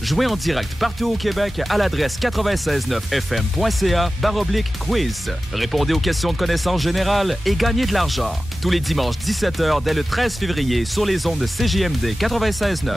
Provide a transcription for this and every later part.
Jouez en direct partout au Québec à l'adresse 969fm.ca baroblique quiz. Répondez aux questions de connaissance générale et gagnez de l'argent. Tous les dimanches 17h dès le 13 février sur les ondes de CJMD 96.9.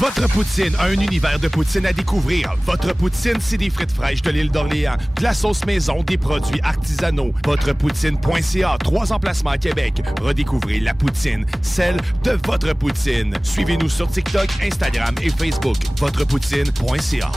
Votre poutine, un univers de poutine à découvrir. Votre poutine, c'est des frites fraîches de l'île d'Orléans, de la sauce maison, des produits artisanaux. Votrepoutine.ca, trois emplacements à Québec. Redécouvrez la poutine, celle de votre poutine. Suivez-nous sur TikTok, Instagram et Facebook. Votrepoutine.ca.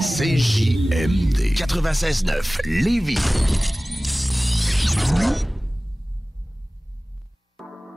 CJMD 96.9 Lévis.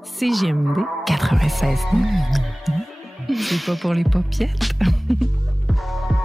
CGMD 96. C'est pas pour les popiettes.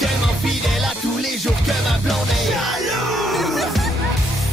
Tellement fidèle à tous les jours que ma blonde est jalouse.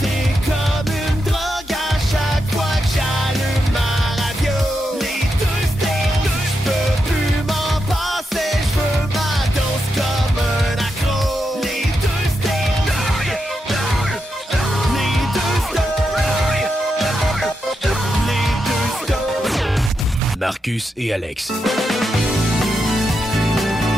C'est comme une drogue à chaque fois que j'allume ma radio. Les deux snooze, je peux plus m'en passer, je veux ma dose comme un accro. Les deux snooze, les deux snooze, les deux snooze. Marcus et Alex.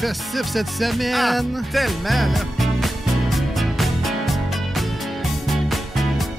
Festif cette semaine. tellement, là.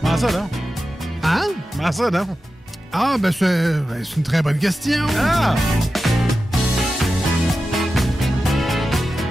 Comment ça, non? Hein? Comment ça, non? Ah, ben c'est ben, c'est une très bonne question. Ah!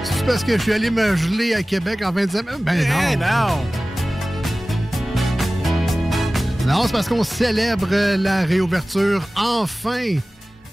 C'est parce que je suis allé me geler à Québec en fin de semaine? Ben Eh, non. non! Non, c'est parce qu'on célèbre la réouverture, enfin,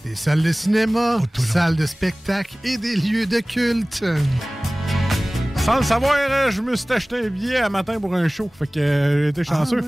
des salles de cinéma, salles de spectacle et des lieux de culte. Sans le savoir, euh, je me suis acheté un billet un matin pour un show. Fait que euh, j'ai été chanceux.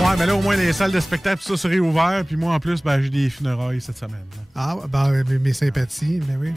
Ouais, mais là, au moins, les salles de spectacle, tout ça serait ouvert. Puis moi, en plus, ben, j'ai des funérailles cette semaine. là. Ah, ben, mes- mes sympathies, mais oui.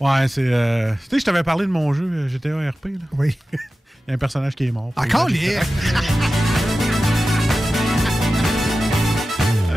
Ouais, c'est. euh, Tu sais, je t'avais parlé de mon jeu euh, GTA RP. Là. Oui. Il y a un personnage qui est mort. Encore les.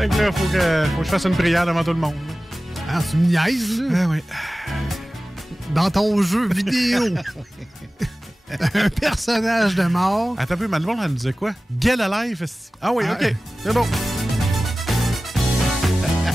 Fait que là, faut que, faut que je fasse une prière devant tout le monde. Ah, tu me niaises, là? Ah oui. Dans ton jeu vidéo. un personnage de mort. Attends un peu, elle nous disait quoi? Get alive. Ah oui, Ah, OK. C'est bon.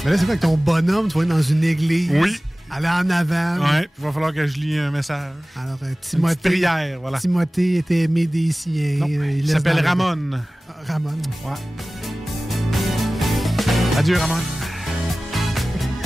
Mais là, c'est quoi que ton bonhomme, tu vas être dans une église. Oui. Aller en avant. Ouais, il va falloir que je lis un message. Alors, euh, Une Timothée. petite prière, voilà. Timothée était aimé des siens. Non, Euh, il s'appelle Ramon. Ah, Ramon. Ouais. Adieu, Ramon.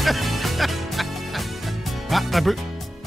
ah, un peu.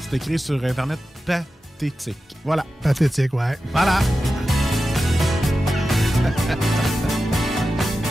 C'est écrit sur Internet pathétique. Voilà. Pathétique, ouais. Voilà.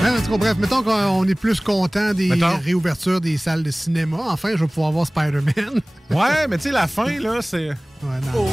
Ouais, en tout cas, bref, mettons qu'on est plus content des Mettons. réouvertures des salles de cinéma. Enfin, je vais pouvoir voir Spider-Man. Ouais, mais tu sais, la fin, là, c'est. Ouais, non.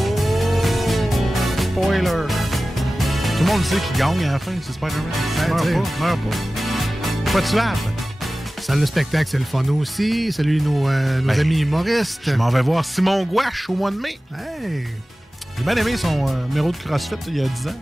Spoiler. Tout le monde sait qu'il gagne à la fin, c'est Spider-Man. Ouais, sais. pas, meurs pas. Pas de suave. Salle de spectacle, c'est le fun aussi. Salut nos, euh, nos Ben, amis humoristes. Je m'en vais voir Simon Gouache au mois de mai. Hey! J'ai bien aimé son euh, numéro de CrossFit il y a 10 ans.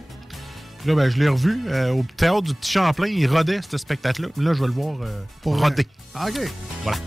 Là, ben, je l'ai revu euh, au théâtre du Petit Champlain. Il rodait ce spectacle-là. Là, je vais le voir Pour, roder. Ah, OK. Voilà.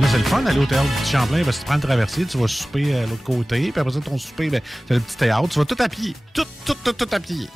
Là, c'est le fun d'aller au théâtre du Champlain parce que tu prends le traversier, tu vas souper à l'autre côté, puis après ça, ton souper, ben, c'est le petit théâtre. Tu vas tout à pied. Tout, tout, tout, tout à pied.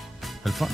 C'est le fun.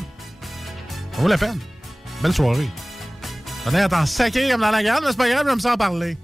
Ça vaut la peine. Belle soirée. On est en sacré comme dans la garde, mais c'est pas grave, je me sens parler.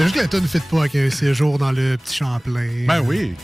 C'est juste que la tonne ne fit pas avec un séjour dans le petit Champlain. Ben oui.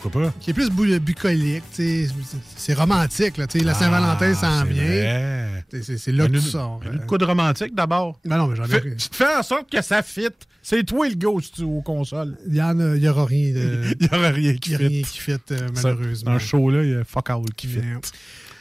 Pourquoi pas? Qui est plus bu- bucolique, tu. C'est romantique, là. tu. La Saint-Valentin s'en Ah, c'est vient. C'est- là que tu sors. une coup de romantique d'abord? Ben non, mais j'en ai. Tu te fais en sorte que ça fit. C'est toi le ghost aux consoles. Il y en a- y aura rien de. Il n'y aura rien qui y fit. rien qui fit, euh, malheureusement. Dans show-là, il y a fuck all qui fit.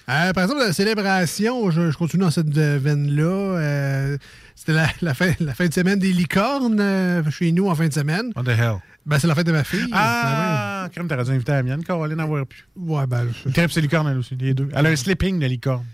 Euh, par exemple, la célébration, je, continue dans cette euh, veine-là. C'était la, la fin, la fin de semaine des licornes euh, chez nous en fin de semaine. What the hell? Ben, c'est la fête de ma fille. Ah, crème, t'aurais dû inviter la mienne, Caroline, n'en voir plus. Ben, ouais. Ben, je- Crème, c'est licorne, elle aussi, les deux. Elle a un slipping de licorne.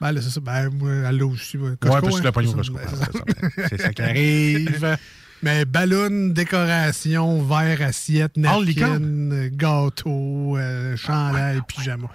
ben là, c'est ça. Ben, moi, elle l'a aussi. ouais. ouais, parce que tu hein. l'as pogné au C'est Costco. ça. Ah, c'est ça, ben, qui arrive. Mais ballon, décoration, verre, assiette, napkin, licorne? gâteau, euh, chandail, pyjama.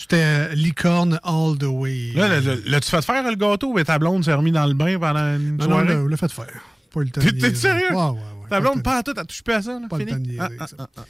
C'était euh, licorne all the way. Là, l'as-tu fait faire le gâteau, mais ta blonde s'est remis dans le bain pendant une non, non, soirée? non, l'a fait faire. Pas le temps T'es- sérieux? Ouais, ouais, ouais. Ta blonde, pas à tout, t'as touché pas à ça, là? Pas le temps de Ah, ah, ça. ah, ah.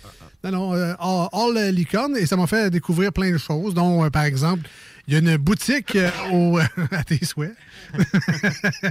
Non, non, euh, all, all licorne, et ça m'a fait découvrir plein de choses, dont, euh, par exemple, il y a une boutique euh, au, à tes souhaits.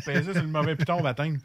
Peser sur le mauvais piton d'atteindre.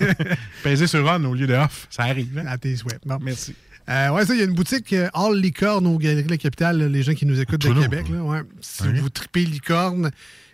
Peser sur on au lieu de off. Ça arrive. hein? À tes souhaits. Bon. Merci. Euh, ouais, ça, il y a une boutique euh, All Licorne au Galerie de la Capitale, là, les gens qui nous écoutent de. Québec. Là, ouais. Si Ok. vous tripez licorne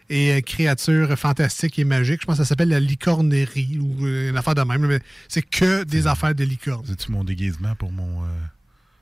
et euh, créatures fantastiques et magiques, je pense que ça s'appelle la licornerie ou euh, une affaire de même, mais c'est que des affaires de licorne. C'est-tu mon déguisement pour mon, euh,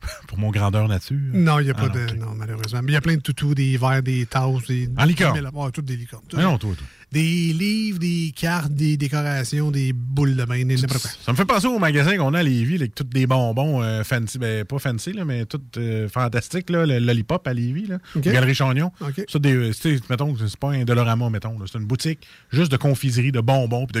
pour mon grandeur nature? Non, il n'y a pas Ah, de. Non, malheureusement. Mais il y a plein de toutous, des verres, des tasses. Des, En licorne? Ouais, toutes des licornes. Ah non, toi, toi. Des livres, des cartes, des décorations, des boules de bain, des n'importe quoi. Ça me fait penser au magasin qu'on a à Lévis, avec tous des bonbons euh, fancy, ben pas fancy, là, mais tout euh, fantastique, là, le Lollipop à Lévis, là. Galerie Chagnon. OK. C'est des, euh, c'est- mettons, c'est pas un Dolorama, mettons. C'est une boutique juste de confiserie, de bonbons, puis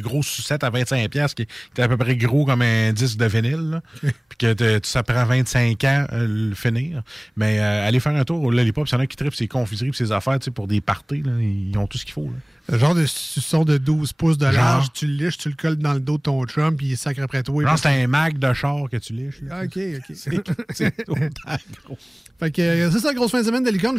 de grosses sucettes à 25$ piastres qui, qui est à peu près gros comme un disque de vinyle. Puis que te- ça prend 25 ans euh, le finir. Mais euh, allez faire un tour au Lollipop, s'il y en a qui trippent ses confiseries, ses affaires, tu sais, pour des parties, là, ils ont tout ce qu'il faut. là. Genre de suçon de 12 pouces de Genre. large, tu le liches, tu le colles dans le dos de ton chum, puis il sacre après toi. Genre, c'est un mag de char que tu liches. là. OK, OK. C'est gros. Fait que euh, c'est ça, la grosse fin de semaine de licorne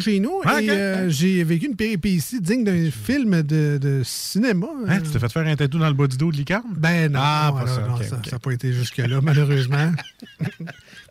chez nous. Et euh, j'ai vécu une péripétie digne d'un film de, de cinéma. Hein, Euh, tu t'es fait faire un tatou dans le bas du dos de licorne? Ben non, Ah, pas ça, non, ça n'a pas été jusque-là, malheureusement.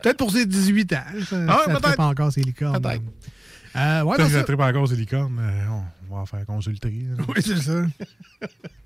Peut-être pour ses 18 ans. Ça, Ah ouais, ça peut-être. pas encore ses licornes. Peut-être. Euh, ouais, ça- tripe encore ces licornes, mais on va en faire consulter. là. Oui, c'est ça.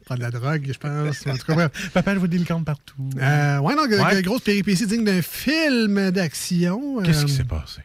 Prendre de la drogue, je pense. En tout cas, bref. Papa, je vois des licornes partout. Euh, ouais, donc, Ouais. grosse péripétie digne d'un film d'action. Qu'est-ce Euh, qui s'est passé?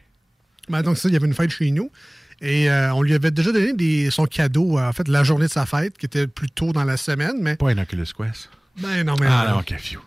Ben, donc, ça, il y avait une fête chez nous. Et euh, on lui avait déjà donné des, son cadeau, euh, en fait, la journée de sa fête, qui était plus tôt dans la semaine. Mais, Pas un Oculus Quest. ben non, mais. Ah non, non, ok, phew.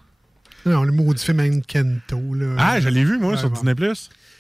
non, le maudit film Kento. Là, Ah, je l'ai vu, moi, Ouais, sur bon. Disney+.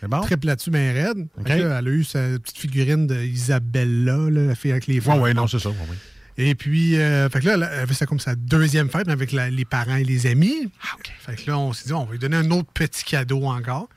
C'est bon? Triple là-dessus, mais raide. Ok. Fait que là, elle a eu sa petite figurine d'Isabella, la fille avec les fleurs. ouais, non, c'est ça. Et puis, euh, fait que là, elle avait ça comme sa deuxième fête, avec la- les parents et les amis. Ah. Fait que là, on s'est dit, on va lui donner un autre petit cadeau encore.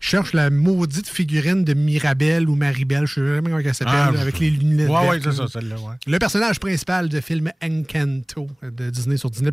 Je cherche la maudite figurine de Mirabelle ou Maribel, je sais jamais comment elle s'appelle, Ah, avec les lunettes. Ouais, ouais, c'est ça, celle-là, ouais. Le personnage principal du film Encanto de Disney sur Disney+.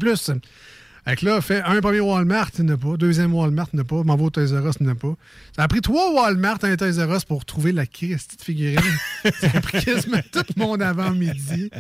Fait que là, fait un premier Walmart, il n'y en a pas. Deuxième Walmart, il n'y en a pas. M'en va au Toys R Us, il n'y en a pas. Ça a pris trois Walmart, un Toys R Us pour trouver la Christie de figurine. ça a pris quasiment tout mon avant-midi.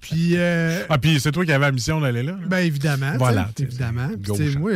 Puis. euh, Ah, puis c'est toi qui avais la mission d'aller là? ben évidemment. Voilà, Évidemment. Puis, moi,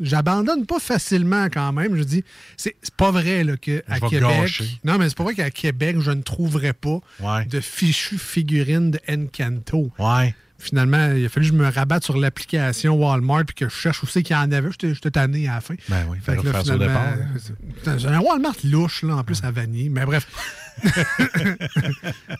j'abandonne pas facilement quand même. Je dis, c'est pas vrai là, qu'à Je vais Québec. gâcher. Non, mais c'est pas vrai qu'à Québec, je ne trouverais pas Ouais. de fichues figurines de Encanto. Ouais. Finalement, il a fallu que je me rabatte sur l'application Walmart puis que je cherche où c'est qu'il y en avait. J'étais tanné à la fin. Ben oui, Fait que là, finalement, c'est- c'est un Walmart louche, là, en plus, à Vanier. Mais bref.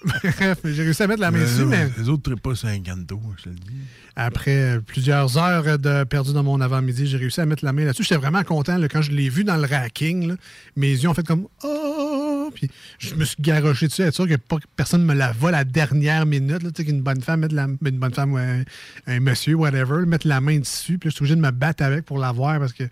bref, j'ai réussi à mettre la main dessus, mais Les autres ne pas sur un ganto, je te le dis. après plusieurs heures de perdu dans mon avant-midi, j'ai réussi à mettre la main là-dessus. J'étais vraiment content là, quand je l'ai vu dans le racking. là. mes yeux ont fait comme Oh! Puis je me suis garoché dessus, être sûr que pas que personne me la vole à la dernière minute. Là, tu sais, qu'une bonne femme mette la, une bonne femme ou un, un monsieur, whatever, mettre la main dessus. Puis là, je suis obligé de me battre avec pour l'avoir parce que.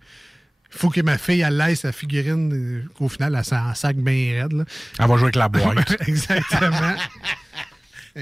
Il faut que ma fille, elle laisse sa figurine, euh, qu'au final, elle s'en sac bien raide. là. Elle va jouer avec la boîte. Exactement.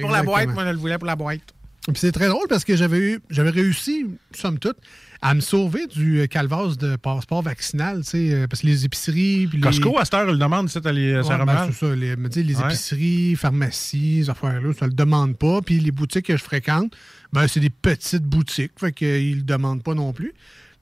pour la boîte, moi, je le voulais pour la boîte. Puis c'est très drôle parce que j'avais eu j'avais réussi, somme toute, à me sauver du euh, calvasse de passeport vaccinal, tu sais, euh, parce que les épiceries... les- Costco, à cette heure, le demande, c'est à les Ouais, ben, ça, les, tu sais, les Ouais. épiceries, pharmacies, ces affaires-là, ça le demande pas. Puis les boutiques que je fréquente, ben, c'est des petites boutiques, fait qu'ils le demandent pas non plus.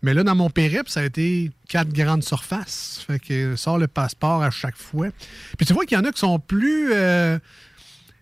Mais là, dans mon périple, ça a été quatre grandes surfaces. Fait que sort le passeport à chaque fois. Puis tu vois qu'il y en a qui sont plus... euh,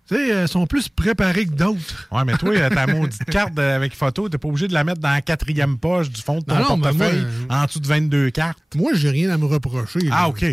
tu sais, euh, sont plus préparés que d'autres. Ouais, mais toi, euh, ta maudite carte de- avec photo, t'es pas obligé de la mettre dans la quatrième poche du fond de ton Non, non, mais portefeuille moi, en dessous de 22 cartes. Moi, j'ai rien à me reprocher. là. Ah, OK.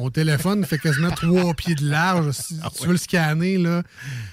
Mon téléphone fait quasiment trois pieds de large. Si Ah tu veux le scanner, là,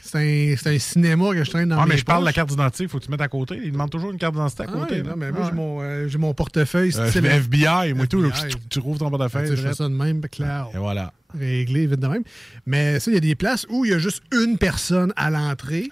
c'est un, c'est un cinéma que je traîne dans Ah, mes mais je parle de la carte d'identité, il faut que tu mettes à côté. Il demande toujours une carte d'identité à Ah côté. ouais, là. non, mais moi, Ah j'ai mon, euh, j'ai mon portefeuille. Euh, style- FBI, moi, tout, là, tu, tu rouvres ton portefeuille. Je fais ça de même, clair. Et voilà. Réglé vite de même. Mais ça, il y a des places où il y a juste une personne à l'entrée.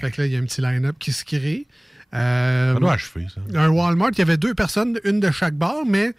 Fait que là, il y a un petit line-up qui se crée. Euh, Ça doit achever, ça. un Walmart, il y avait deux personnes, une de chaque bar, mais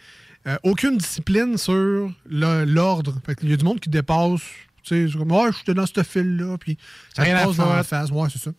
euh, aucune discipline sur l'ordre. Qu'il y a du monde qui dépasse. Tu sais, comme, ouais, j'étais dans ce fil-là, puis ça Rien à se passe dans la face. Ouais, c'est ça.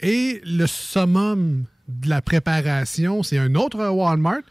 Et le summum de la préparation, c'est un autre Walmart.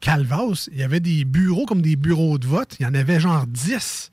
Calvas, il y avait des bureaux comme des bureaux de vote. Il y en avait genre 10.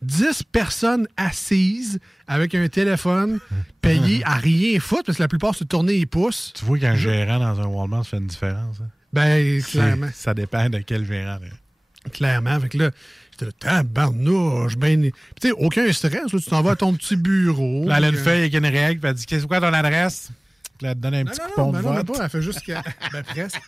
10 personnes assises avec un téléphone, payées à rien foutre, parce que la plupart se tournaient les pouces. Tu vois qu'un gérant dans un Walmart fait une différence. hein? Ben, clairement. Ça dépend de quel gérant. là. Clairement. Fait que là, j'étais là, tabarnouche, ben. Puis, tu sais, aucun stress. là, tu t'en vas à ton petit bureau. Là, elle a une euh, feuille avec une règle, puis elle dit Qu'est-ce quoi ton adresse? Puis elle te donne un petit Non, coupon non, de ben non, vote. pas. Elle fait juste. ben, presque.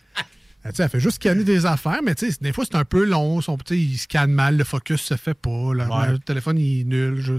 Elle, elle fait juste scanner des affaires, mais tu sais, des fois, c'est un peu long. Son, il scanne mal, le focus se fait pas. là, Ouais. Le téléphone, il est nul. je-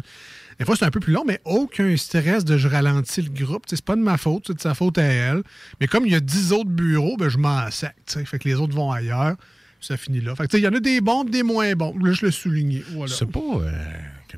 Des fois, c'est un peu plus long, mais aucun stress de je ralentis le groupe. C'est pas de ma faute, c'est de sa faute à elle. Mais comme il y a 10 autres bureaux, ben, je m'en sac. tu sais. Fait que les autres vont ailleurs. Ça finit là. Fait que, tu sais, il y en a des bons et des moins bons. Là, je le souligner. Voilà. Sais pas, euh,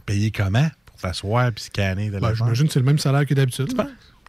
payer comment pour t'asseoir puis scanner de Ben, J'imagine que c'est le même salaire que d'habitude.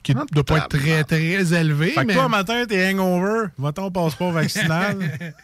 Qui ne doit pas être très, très élevé. Fait que mais... toi, matin, t'es hangover, va ton passeport vaccinal.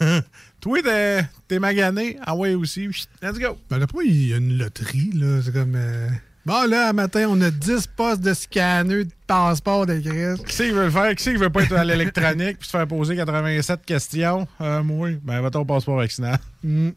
toi, t'es, magané, ah ouais aussi. Let's go. Ben là, pourquoi il y a une loterie, là? C'est comme. euh, Bon, là, à matin, on a 10 postes de scanner de passeport de Chris. Qui c'est qui veut le faire? Qui c'est qui veut pas être à l'électronique puis se faire poser 87 questions? Euh, moi, ben va ton passeport vaccinal. Hmm.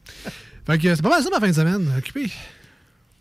Fait que c'est pas mal ça ma fin de semaine. Occupé.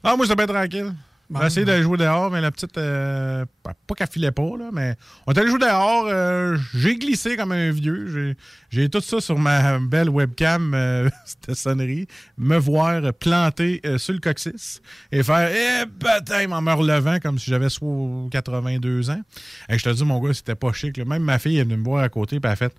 Ah, moi, j'étais bien tranquille. J'ai essayé d'aller jouer dehors, mais la petite. euh, pas qu'elle filait pas, là, mais on est allé jouer dehors. euh, j'ai glissé comme un vieux. J'ai- tout ça sur ma belle webcam, euh, cette sonnerie. Me voir planter euh, sur le coccyx et faire Eh, baptême en me relevant comme si j'avais soit 82 ans. Et je te dis, mon gars, c'était pas chic. Même ma fille est venue me voir à côté et elle a fait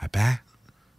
Papa,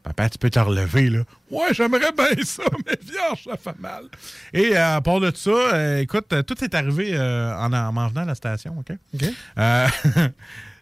Papa, tu peux te relever, là. Ouais, j'aimerais bien ça, mais vierge, ça fait mal. Et euh, à part de ça, euh, écoute, euh, tout est arrivé euh, en en m'en venant à la station, OK? OK.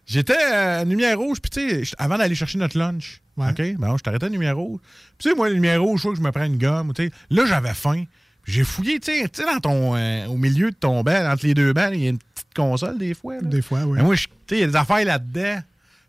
J'étais à lumière rouge, puis tu sais, avant d'aller chercher notre lunch, Ouais. OK? Ben, je t'arrêtais à lumière rouge. Puis tu sais, moi, la lumière rouge, je vois que je me prends une gomme, tu sais. Là, j'avais faim. J'ai fouillé, tu sais, dans ton, euh, au milieu de ton banc, entre les deux bancs, il y a une petite console, des fois. là. Des fois, oui. Mais moi, tu sais, il y a des affaires là-dedans.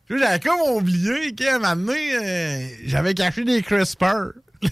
J'avais comme oublié qu'à un moment donné, euh, j'avais caché des crispers.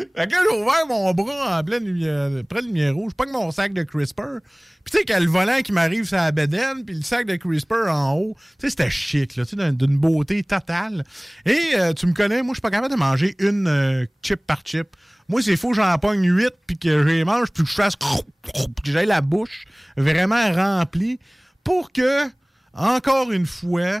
Fait que j'ai ouvert mon bras en pleine lumière, près de lumière rouge, pas que mon sac de CRISPR. Puis tu sais, qu'il y a le volant qui m'arrive sur la bedaine, puis le sac de CRISPR en haut. Tu sais, c'était chic, là, tu sais, d'une- beauté totale. Et euh, tu me connais, moi, je suis pas capable de manger une euh, chip par chip. Moi, c'est faux, j'en pogne huit, puis que je les mange, puis que je fasse... puis que j'aille la bouche vraiment remplie pour que encore une fois,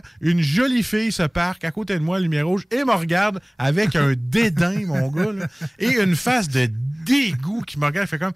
une jolie fille se parque à côté de moi, lumière rouge, et me regarde avec un dédain, mon gars, là, et une face de dégoût qui me regarde, fait comme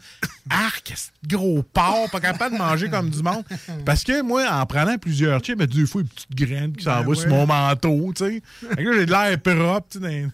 Arc, gros porc, pas capable de manger comme du monde? Parce que moi, en prenant plusieurs chips, ben, deux fois une petite graine qui s'en Ben va sur mon manteau, tu sais. Là, j'ai de l'air propre, tu sais.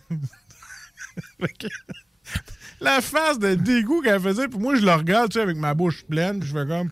la face de dégoût qu'elle faisait, puis moi, je la regarde, tu sais, avec ma bouche pleine, puis je fais comme,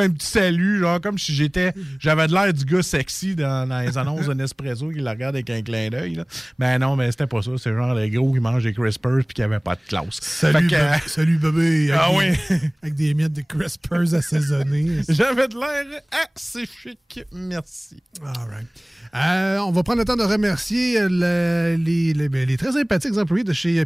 fais un petit salut, genre, comme si j'étais, j'avais de l'air du gars sexy dans, dans les annonces de Nespresso qui la regarde avec un clin d'œil. Ben non, mais c'était pas ça, c'est genre les gros qui mangent des crispers puis qui avaient pas de classe. Salut, que, bébé. Salut, bébé. Avec Ah des- oui. Avec des miettes de crispers assaisonnés. J'avais de l'air assez chic, merci. All right. Euh, on va prendre le temps de remercier euh, le- les, les- ben, les très sympathiques employés de chez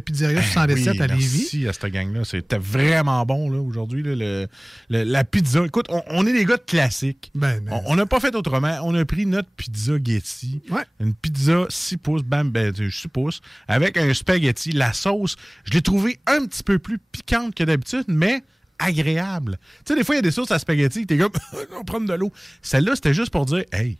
Pizzeria 67 Ben Oui, à Lévis. Merci à cette gang-là. C'était vraiment bon là, aujourd'hui. là, le- le- la pizza. Écoute, on, on est des gars de classique. Ben, mais- on n'a pas fait autrement. On a pris notre pizza Getty. Une pizza 6 pouces, bam, ben, 6 pouces, avec un spaghetti. La sauce, je l'ai trouvée un petit peu plus piquante que d'habitude, mais agréable. Tu sais, des fois, il y a des sauces à spaghetti, t'es comme, on prend de l'eau. Celle-là, c'était juste pour dire, hey,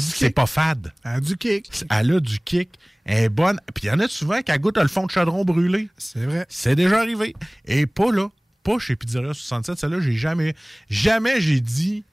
c'est pas fade. Elle a du kick. Elle a du kick. Elle est bonne. Puis il y en a souvent qui goûtent le fond de chaudron brûlé. C'est vrai. C'est déjà arrivé. Et pas là. Pas chez Pizzeria 67. Celle-là, j'ai jamais. Jamais j'ai dit.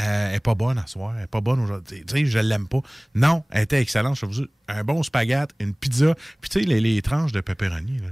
euh, elle est pas bonne à soir. Elle est pas bonne aujourd'hui. Tu sais, je l'aime pas. Non, elle était excellente. Je vous un bon spaghetti, une pizza. Puis tu sais, les, les tranches de pepperoni, là.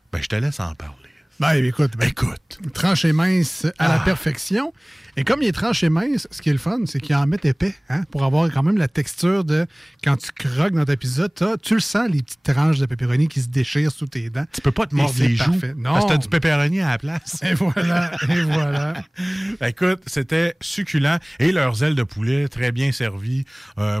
Ben, je te laisse en parler. Ben, écoute, ben, Écoute. tranché mince à la Ah. perfection. Et comme il est tranché mince, ce qui est le fun, c'est qu'il en met épais, hein, pour avoir quand même la texture de quand tu croques dans ta pizza, tu le sens, les petites tranches de pepperoni qui se déchirent sous tes dents. Tu peux pas te mordre les joues. parfait. Non. Parce que t'as du pepperoni à la place. Et voilà, et voilà. Écoute, c'était succulent. Et leurs ailes de poulet, très bien servies. Euh,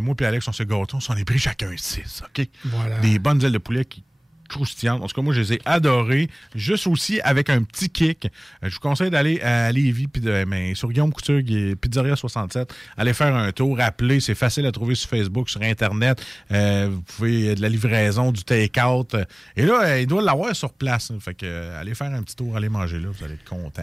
moi et Alex, on s'est gâtés. On s'en est pris chacun six. OK? Voilà. Des bonnes ailes de poulet qui croustillantes. En tout cas, moi, je les ai adorées. Juste aussi avec un petit kick. Euh, je vous conseille d'aller à Lévis, puis de, mais sur Guillaume Couture, Pizzeria 67. Allez faire un tour. Appelez. C'est facile à trouver sur Facebook, sur Internet. Euh, vous pouvez de la livraison, du take-out. Et là, euh, il doit l'avoir sur place. hein. Fait que, euh, allez faire un petit tour, allez manger là. Vous allez être content.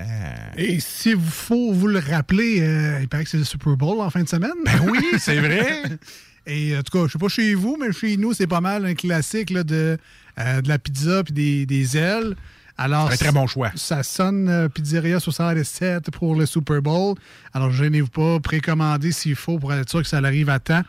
Et s'il vous faut vous le rappeler, euh, il paraît que c'est le Super Bowl en fin de semaine. Ben oui, c'est vrai. Et en tout cas, je sais pas chez vous, mais chez nous, c'est pas mal un classique là, de, euh, de la pizza puis des, des ailes. Alors, Un très bon choix. Ça sonne euh, Pizzeria 67 pour le Super Bowl. Alors, gênez-vous pas, précommandez s'il faut pour être sûr que ça arrive à temps.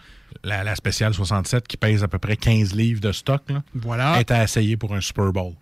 La, la spéciale 67 qui pèse à peu près 15 livres de stock là, Voilà. est à essayer pour un Super Bowl.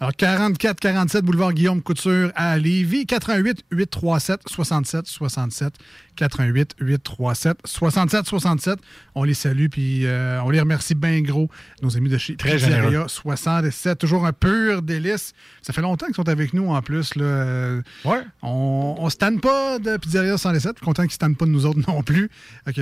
Alors, 44-47 boulevard Guillaume Couture à Lévis, 88 837 67 67 88 837 67 67. On les salue puis euh, on les remercie bien gros, nos amis de chez Très Pizzeria généreux. 67. Toujours un pur délice. Ça fait longtemps qu'ils sont avec nous en plus. Là. Ouais. On, on se tanne pas de Pizzeria 107. Content qu'ils se tannent pas de nous autres non plus.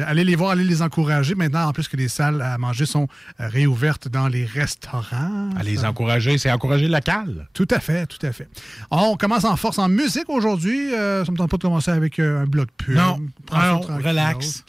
Allez les voir, allez les encourager. Maintenant, en plus que les salles à manger sont euh, réouvertes dans les restaurants. À les encourager, c'est encourager local. tout à fait, tout à fait. On commence en force en musique aujourd'hui. Euh, ça me tente pas de commencer avec euh, un bloc pur. Non. Prends ça Ah relax.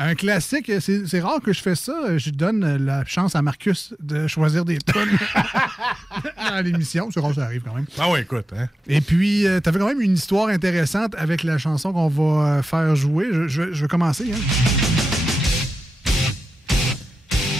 Un classique, c'est rare que je fais ça. Je donne la chance à Marcus de choisir des tonnes dans l'émission. C'est rare, ça arrive quand même. Ah ouais, écoute, hein. Et puis, tu avais quand même une histoire intéressante avec la chanson qu'on va euh, faire jouer. Je, je- je vais commencer. hein.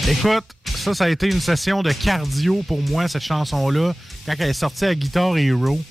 Écoute, ça, ça a été une session de cardio pour moi, cette chanson-là, quand elle est sortie à Guitar Hero.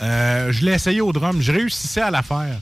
Euh, je l'ai essayé au drum, je réussissais à la faire.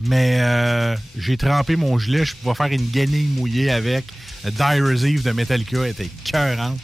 Mais euh, j'ai trempé mon gilet, je pouvais faire une guenille mouillée avec. Euh, Dyer's Eve de Metallica elle était cœurante.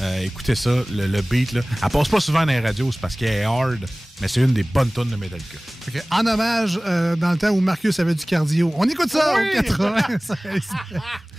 Euh, écoutez ça, le, le beat, là. Elle passe pas souvent dans les radios, c'est parce qu'elle est hard, mais c'est une des bonnes tonnes de Metallica. Que, en hommage, euh, dans le temps où Marcus avait du cardio. On écoute ça Oui! au 96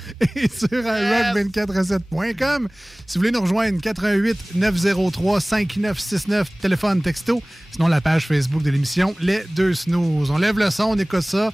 et sur rock247.com. Si vous voulez nous rejoindre, 88 903 5969, téléphone, texto. Sinon, la page Facebook de l'émission Les Deux Snooze. On lève le son, on écoute ça.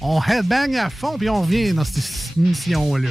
On headbang à fond, puis on revient dans cette émission-là.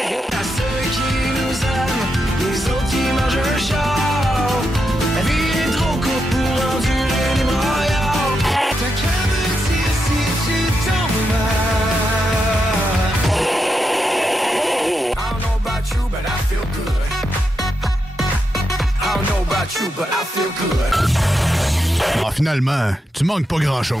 Finalement, tu manques pas grand-chose.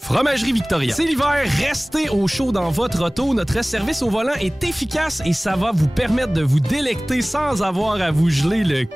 Fromagerie Victoria. C'est l'hiver, restez au chaud dans votre auto. Notre service au volant est efficace et ça va vous permettre de vous délecter sans avoir à vous geler le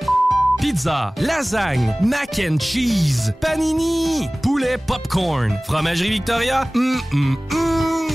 Pizza, lasagne, mac and cheese, panini, poulet popcorn. Fromagerie Victoria, hum, hum, hum.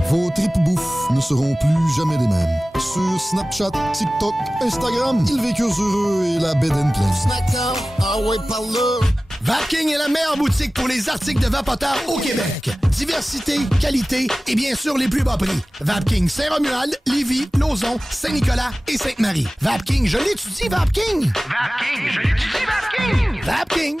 Vos tripes bouffe ne seront plus jamais les mêmes. Sur Snapchat, TikTok, Instagram, ils vécurent heureux et la bed and pleine. Snackdown, ah ouais, par là. Vapking est la meilleure boutique pour les articles de vapoteurs au Québec. Diversité, qualité et bien sûr les plus bas prix. Vapking Saint-Romuald, Lévis, Lauson, Saint-Nicolas et Sainte-Marie. Vapking, je l'étudie, Vapking! Vapking, je l'étudie, Vapking! Vapking!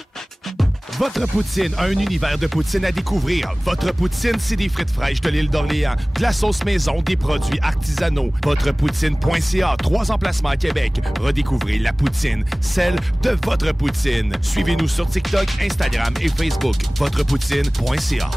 Votre poutine, un univers de poutine à découvrir. Votre poutine, c'est des frites fraîches de l'île d'Orléans, de la sauce maison, des produits artisanaux. Votrepoutine.ca, trois emplacements à Québec. Redécouvrez la poutine, celle de votre poutine. Suivez-nous sur TikTok, Instagram et Facebook. Votrepoutine.ca.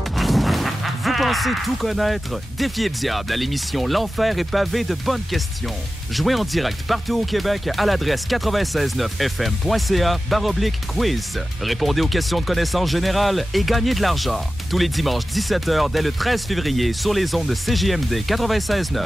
Vous pensez tout connaître? Défiez le diable à l'émission L'Enfer est pavé de bonnes questions. Jouez en direct partout au Québec à l'adresse 969fm.ca baroblique quiz. Répondez aux questions de connaissance générale et gagnez de l'argent. Tous les dimanches 17h dès le 13 février sur les ondes de CJMD 96.9.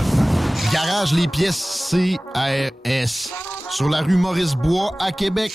Garage les pièces CRS. Sur la rue Maurice-Bois à Québec.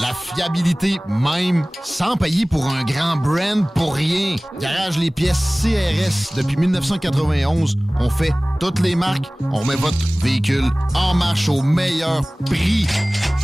La fiabilité même, sans payer pour un grand brand pour rien. Garage les pièces CRS. Depuis 1991, on fait toutes les marques. On met votre véhicule en marche au meilleur prix.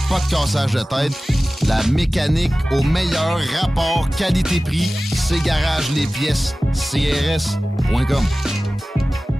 Pas de cassage de tête. La mécanique au meilleur rapport qualité-prix. C'est Garage les pièces CRS.com.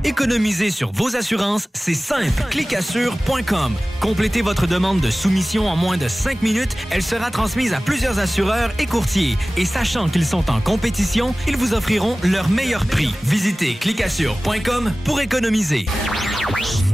Économiser sur vos assurances, c'est simple. Clicassure.com. Complétez votre demande de soumission en moins de 5 minutes. Elle sera transmise à plusieurs assureurs et courtiers. Et sachant qu'ils sont en compétition, ils vous offriront leur meilleur prix. Visitez clicassure.com pour économiser.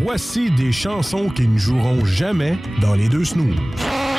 Voici des chansons qui ne joueront jamais dans les deux snooze.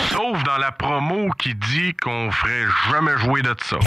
Sauf dans la promo qui dit qu'on ferait jamais jouer de ça.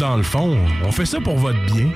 Dans le fond, on fait ça pour votre bien.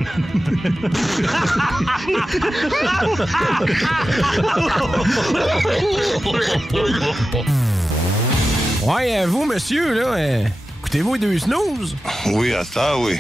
Ouais, euh, vous, monsieur, là, euh, écoutez-vous deux snooze? Oui, à ça, oui.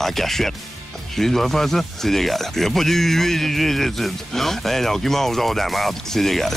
En cachette. Je dois faire ça, c'est légal. Il n'y a pas de Non? Eh non, qui mange genre de la merde, c'est légal.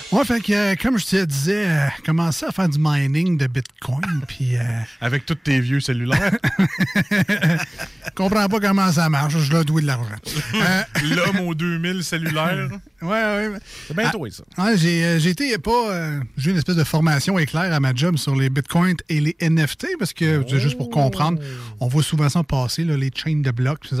Ouais, fait que, euh, comme je te disais, euh, commencer à faire du mining de Bitcoin, puis... euh, Avec tous tes vieux cellulaires. comprends pas comment ça marche, je dois douer de l'argent. L'homme aux 2000 cellulaires. Ouais, ouais. C'est bien toi, ça. Ouais, j'ai euh, j'ai été pas. euh, j'ai eu une espèce de formation éclair à ma job sur les bitcoins et les NFT parce que, c'est juste pour comprendre, on voit souvent ça passer, là, les chains de blocs, ces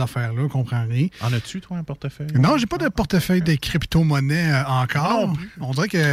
affaires-là, on comprend rien. En as-tu, toi, un portefeuille? Non, j'ai pas de portefeuille de crypto-monnaie euh, encore. On dirait que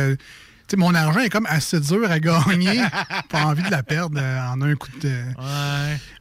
sais, mon argent est comme assez dur à gagner. pas envie de la perdre euh, en un coup de.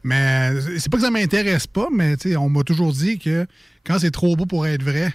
Mais euh, c'est pas que ça m'intéresse pas, mais on m'a toujours dit que quand c'est trop beau pour être vrai,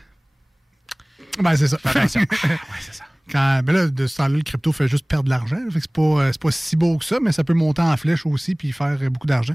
ben c'est ça. attention. Quand, ben là, de ce temps-là, le crypto fait juste perdre de l'argent. Fait que c'est pas, euh, c'est pas si beau que ça, mais ça peut monter en flèche aussi puis faire euh, beaucoup d'argent.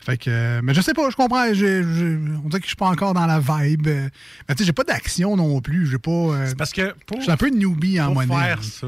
Fait que, euh, mais je sais pas, je comprends. on dirait que je suis pas encore dans la vibe. Mais tu sais, j'ai pas d'action non plus. J'ai pas. euh, parce que pour- je suis un peu newbie en Pour monnaie. faire ça,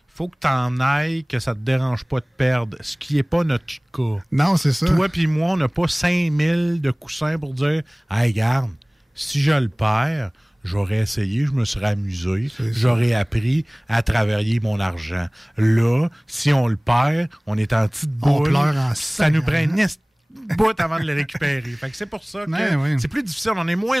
faut que t'en ailles, que ça te dérange pas de perdre, ce qui est pas notre cas. Non, c'est ça. Toi puis moi, on n'a pas 5000 de coussins pour dire « Hey, garde, si je le perds, j'aurais essayé, je me serais amusé, j'aurais appris à travailler mon argent. » Là, si on le perd, on est en petite On boule. pleure en Ça nous prend une de bout avant de le récupérer. Fait que c'est pour ça que ouais. c'est plus difficile. On est moins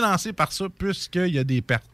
lancé par ça puisqu'il y a des pertes.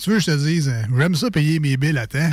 Tu veux que je te dise, euh, j'aime ça payer mes billes à temps.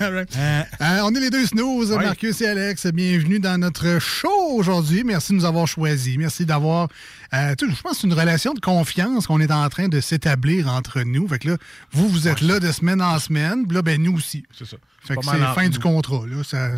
Hein? Euh, on est les deux snooze, Oui. Marcus et Alex. Bienvenue dans notre show aujourd'hui. Merci de nous avoir choisis. Merci d'avoir. Euh, je pense que c'est une relation de confiance qu'on est en train de s'établir entre nous. Fait que là, vous, vous êtes là de semaine en semaine. Là, ben, nous aussi. C'est ça. Fait que c'est fin du contrat. Là. Ça,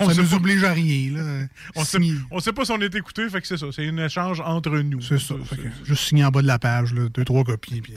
on ça sait nous oblige à rien. Là. On sait, on sait pas si on est écouté, fait que c'est ça. C'est un échange entre nous. C'est ça. Fait que juste signer en bas de la page, là, deux, trois copies. Puis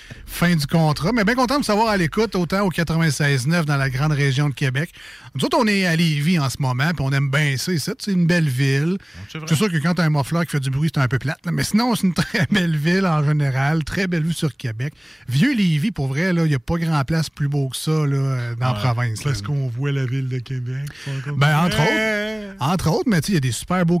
fin du contrat. Mais bien content de savoir à l'écoute, autant au 96.9 dans la grande région de Québec. Nous autres, on est à Lévis en ce moment, puis on aime bien ça. C'est une belle ville. c'est sûr que quand tu as un muffler qui fait du bruit, c'est un peu plate. là. Mais sinon, c'est une très belle ville en général. Très belle vue sur Québec. Vieux Lévis, pour vrai, il n'y a pas grand place plus beau que ça là, euh, dans la province. Est-ce qu'on voit la ville de Québec? Ben, entre autres. Entre autres, mais tu sais, il y a des super beaux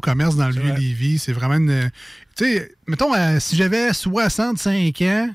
commerces dans le vieux Lévis. C'est vraiment une. Tu sais, mettons, euh, si j'avais 65 ans,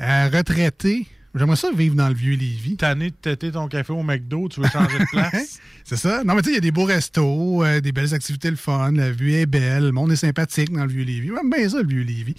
euh, retraité, j'aimerais ça vivre dans le vieux Lévis. Tanné de têter ton café au McDo, tu veux changer de place? C'est ça. Non, mais tu sais, il y a des beaux restos, euh, des belles activités, le fun, la vue est belle, le monde est sympathique dans le vieux Lévis. J'aime bien ça, le vieux Lévis.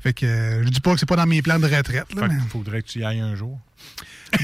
Fait que euh, je dis pas que c'est pas dans mes plans de retraite. Là, Fait mais- qu'il faudrait que tu y ailles un jour.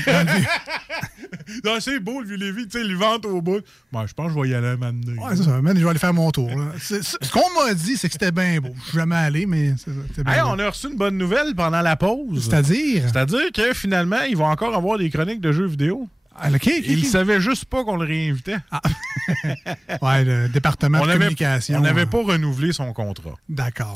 non, c'est beau, le Vieux-Lévis, tu sais, le ventre au bout. Moi, je pense que je vais y aller un moment donné. Ouais, c'est ça. Man, je vais aller faire mon tour. là. Ce qu'on m'a dit, c'est que c'était bien beau. Je suis jamais allé, mais c'était bien Hey, beau. on a reçu une bonne nouvelle pendant la pause. C'est-à-dire? C'est-à-dire que finalement, ils vont encore avoir des chroniques de jeux vidéo. Ah, OK, OK, Ils OK. savaient juste pas qu'on le réinvitait. Ouais, le département on de avait- communication. On n'avait euh, pas renouvelé son contrat. D'accord.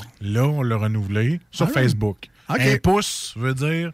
Là, on l'a renouvelé sur Ah, Facebook. OK. Un pouce veut dire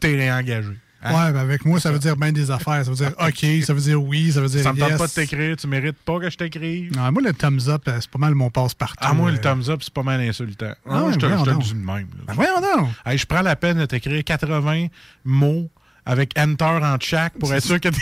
t'es réengagé. Hein? Ouais, ben avec moi, ça veut dire bien des affaires. Ça veut dire OK, ça veut dire oui, ça veut dire Ça me tente yes. pas de t'écrire, tu mérites pas que je t'écrive. Non, moi, le thumbs up, euh, c'est pas mal mon passe-partout. Ah, moi, le euh. thumbs up, c'est pas mal insultant. Ah Ah, je te, voyons je te le dis de même. Ben voyons donc. Hey, je prends la peine de t'écrire 80 mots avec Enter en chaque pour être sûr que t'es...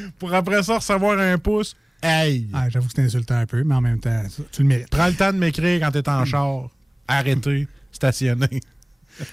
pour après ça recevoir un pouce. Hey! Ah, J'avoue que c'est insultant un peu, mais en même temps, tu le mérites. Prends le temps de m'écrire quand t'es en char. Arrêtez. Stationner.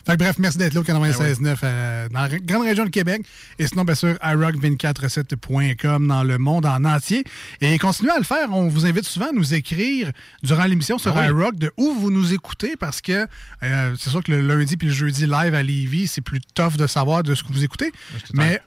Fait que bref, merci d'être là au Ben 96.9 euh, dans la grande région de Québec. Et sinon, bien sûr, iRock247.com dans le monde en entier. Et continuez à le faire. On vous invite souvent à nous écrire durant l'émission sur Ah oui. iRock de où vous nous écoutez parce que euh, c'est sûr que le lundi puis le jeudi live à Lévis, c'est plus tough de savoir de ce que vous écoutez. Mais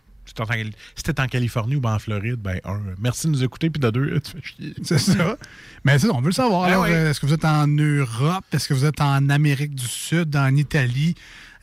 Si t'es en- Californie ou ben en Floride, ben, un, merci de nous écouter, puis de deux, tu fais chier. C'est ça. Mais c'est ça, on veut le savoir. Ah oui. euh, est-ce que vous êtes en Europe? Est-ce que vous êtes en Amérique du Sud, en Italie,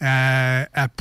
euh, à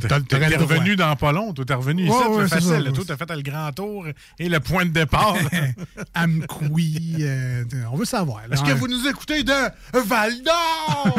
t'as- T'es revenu dans pas long. T'es revenu ici. Ouais, ouais, c'est facile. Toi, t'as fait le grand tour et le point de départ. Amqui, euh, on veut savoir. Est-ce que vous nous écoutez de Val d'Or?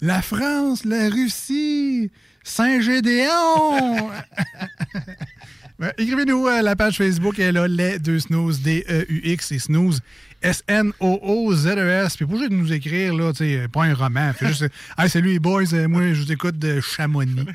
La France, la Russie, Saint-Gédéon. Ben, Écrivez-nous à la page Facebook, elle a les deux snooze, D-E-U-X et snooze, S-N-O-O-Z-E-S. Puis pour juste nous écrire, là, tu sais, pas un roman, fait juste, hey, salut les boys, euh, moi je vous écoute de Chamonix.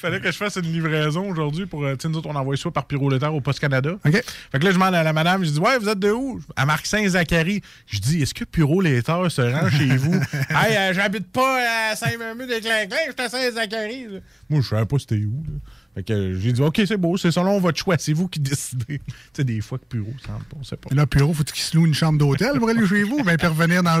Fallait que je fasse une livraison aujourd'hui pour. euh, Tu sais, nous autres, on envoie ça par Pyrolétaire au Poste Canada. OK. Fait que là, je demande à la madame, je dis, ouais, vous êtes de où? Elle marque Saint-Zachary. Je dis, est-ce que Pyrolétaire se rend chez vous? hey, euh, j'habite pas à Saint-Mamie de Clinclin, je suis à Saint-Zachary. Moi, je savais pas c'était où. là. Fait que euh, j'ai dit, OK, c'est beau, c'est selon votre choix, c'est vous qui décidez. tu sais, des fois que Pyro, ça on sait pas. Là, Puro, faut qu'il se loue une chambre d'hôtel pour aller chez vous, ben, puis revenir dans la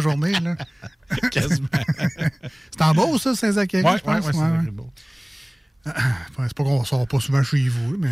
journée. Là. Quasiment. C'est en beau, ça, Saint-Zachary, Ouais, je pense. ouais, ouais, c'est pas qu'on sort pas souvent chez vous, mais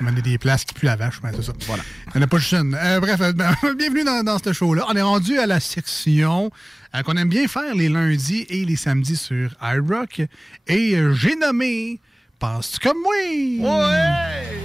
on a des places qui puent la vache, mais c'est ça. Voilà. Il n'y en a pas juste une. Euh, bref, euh, ben, bienvenue dans, dans ce show-là. On est rendu à la section euh, qu'on aime bien faire les lundis et les samedis sur iRock. Et euh, j'ai nommé Penses-tu comme moi? Ouais!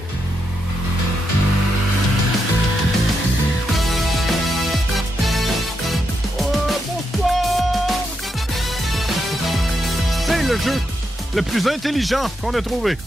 C'est le jeu le plus intelligent qu'on a trouvé.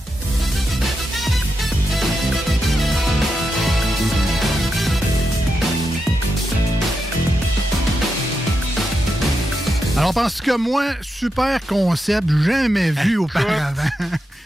Alors, penses-tu comme moi, super concept, jamais vu auparavant.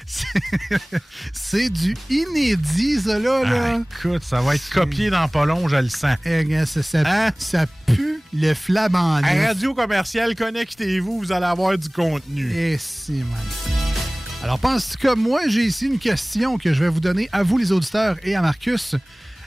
C'est- du inédit, ça, là. là. Ah, écoute, ça va être copié dans pas long, je le sens. Eh, ça, ça, ça pue le À neuf. Radio Commerciale, connectez-vous, vous allez avoir du contenu. Et si, man. Alors, penses-tu comme moi, j'ai ici une question que je vais vous donner à vous, les auditeurs, et à Marcus.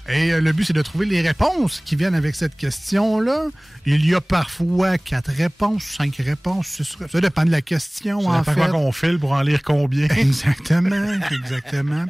Et euh, le but, c'est de trouver les réponses qui viennent avec cette question-là. Il y a parfois quatre réponses, cinq réponses. c'est sûr. Ça dépend de la question, Ça en fait. quoi qu'on file pour en lire combien. Exactement, exactement.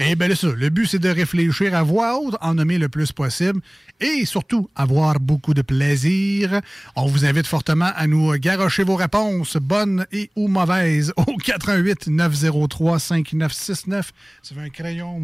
Et bien, c'est ça. Le but, c'est de réfléchir à voix haute, en nommer le plus possible et surtout avoir beaucoup de plaisir. On vous invite fortement à nous garrocher vos réponses, bonnes et ou mauvaises, au 88 903 5969. Ça fait un crayon.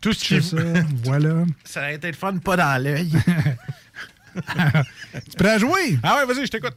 Tout ce qui ça. Voilà. Ça aurait été le fun, pas dans l'œil. tu prêt à jouer? Ah ouais, vas-y, je t'écoute.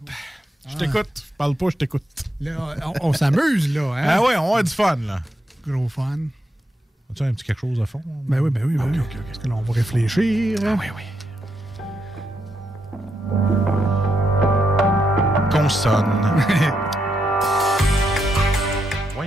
Je t'écoute. Je parle pas, je t'écoute. Là, on, on s'amuse, là. Hein? Ah ouais, on a du fun, là. Gros fun. As-tu un petit quelque chose à fond? Ben oui, ben oui, ben oui. Parce que là, on va réfléchir. oui, oui. Consonne.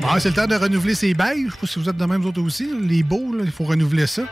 Bon, c'est le temps de renouveler ses bails. Je sais pas si vous êtes de même vous autres aussi. Les beaux, il faut renouveler ça.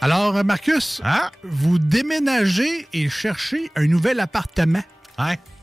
Alors, euh, Marcus, vous déménagez et cherchez un nouvel appartement.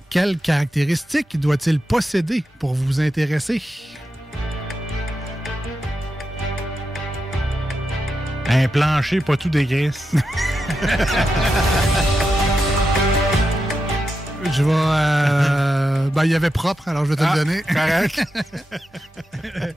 Quelles caractéristiques doit-il posséder pour vous intéresser? Un plancher, pas tout dégraisse. Je vais. euh, ben, il y avait propre, alors je vais te Ah, le donner. correct.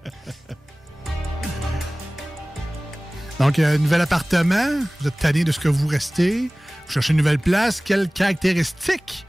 Donc, euh, nouvel appartement. Vous êtes tanné de ce que vous restez. Vous cherchez une nouvelle place. Quelles caractéristiques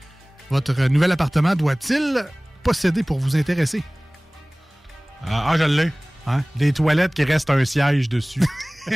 votre nouvel appartement doit-il posséder pour vous intéresser? Ah, ah, je l'ai. Des toilettes qui restent un siège dessus.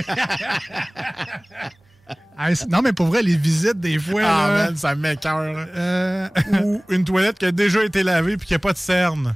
Ah, non, mais pour vrai, les visites, des fois. Ah, là, man, ça m'écoeure. euh, Ou une toilette qui a déjà été lavée puis qui n'a pas de cerne.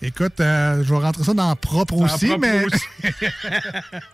Écoute, euh, je vais rentrer ça dans propre Dans aussi, propre mais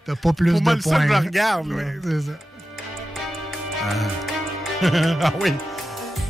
t'as pas plus Pour de moi, le points. que je hein. regarde. Ouais, c'est ça. ah oui.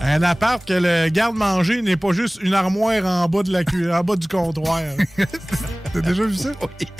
Un appart que le garde-manger n'est pas juste une armoire en bas, de la cu- en bas du comptoir. T'as déjà vu ça?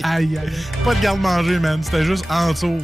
Aïe, aïe. Pas de garde-manger, man. C'était juste en dessous.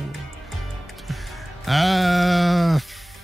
Euh...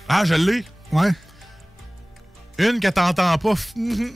Ah, je l'ai. Ouais. Une que t'entends pas,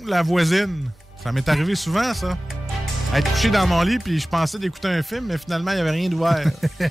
la voisine. Ça m'est arrivé souvent, ça. Être couché dans mon lit, puis je pensais d'écouter un film, mais finalement, il n'y avait rien d'ouvert.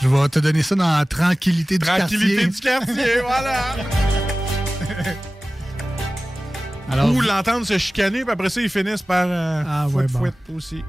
Je vais te donner ça dans la tranquillité du Tranquillité quartier. du quartier, voilà. Alors, Ou l'entendre se chicaner, puis après ça, ils finissent par euh, Ah, ouais, fouette, bon. fouette aussi.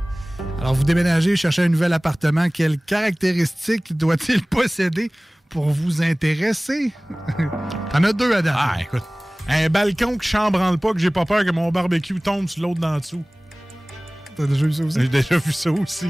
Alors, vous déménagez, cherchez un nouvel appartement. Quelles caractéristiques doit-il posséder pour vous intéresser? T'en as deux à date. Ah, écoute. Un balcon qui chambranle pas, que j'ai pas peur que mon barbecue tombe sur l'autre d'en dessous. T'as déjà vu ça aussi? J'ai déjà vu ça aussi.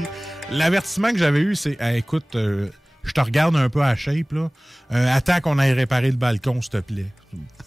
L'avertissement que j'avais eu, c'est Hey, écoute, euh, je te regarde un peu à shape, là. Euh, attends qu'on aille réparer le balcon, s'il te plaît.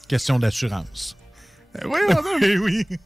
Question d'assurance. oui, oui, oui.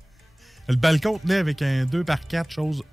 Le balcon tenait avec un 2 par 4 chose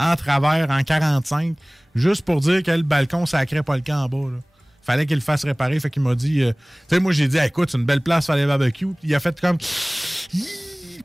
en travers, en 45, juste pour dire que le balcon sacrait pas le camp en bas. Là. Fallait qu'il le fasse réparer. Fait qu'il m'a dit. euh, tu sais, moi, j'ai dit, écoute, c'est une belle place pour aller barbecue. Il a fait comme.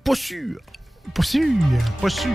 Pas sûr. Pas sûr. Pas sûr.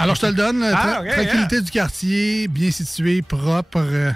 Alors, je te le donne. Ah, tranquillité du quartier, bien situé, propre. euh,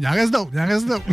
Il en reste d'autres. Il en reste d'autres.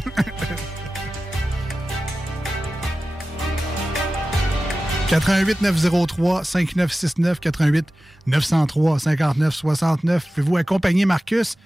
« 88 903 5969 88 903 59 69. Pouvez-vous accompagner Marcus?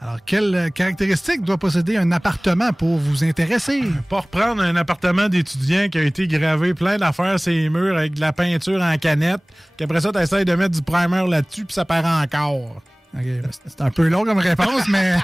Alors, quelle euh, caractéristique doit posséder un appartement pour vous intéresser? Pas reprendre un appartement d'étudiant qui a été gravé plein d'affaires sur les murs avec de la peinture en canette, qu'après ça, tu essaies de mettre du primer là-dessus, puis ça paraît encore. OK, ben, c'est un peu long comme réponse, mais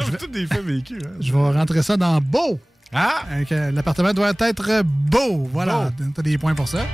C'est tous des faits vécus. Hein? je vais rentrer ça dans beau. Ah! Euh, L'appartement doit être beau. Voilà, t'as des points pour ça.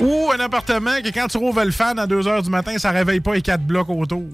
Ou un appartement que quand tu rouvres le fan à 2 h du matin, ça réveille pas les quatre blocs autour.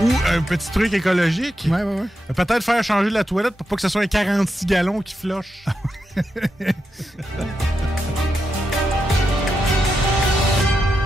Ou un petit truc écologique. Ouais, ouais, ouais. Peut-être faire changer la toilette pour pas que ce soit un 46 gallons qui floche.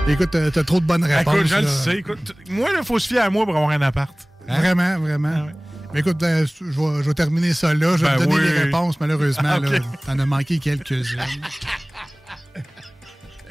Écoute, t'as t'as trop de bonnes réponses. Écoute, je le sais. Écoute, moi, il faut se fier à moi pour avoir un appart. Hein? Vraiment, vraiment. Mais écoute, euh, je vais, je vais terminer ça là. Je vais Ben te donner oui. les réponses, malheureusement. Ah, là. ok. T'en as manqué quelques-unes.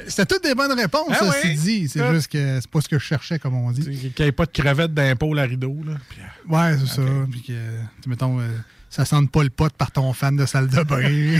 C'était toutes des bonnes réponses, Ah ça, oui. dit. C'est Ah. juste que c'est pas ce que je cherchais, comme on dit. Qu'il n'y ait pas de crevettes d'impôt à rideau. Là. Puis, euh, Ouais, c'est ça. Puis que, mettons, euh, ça sente pas le pot par ton fan de salle de bain.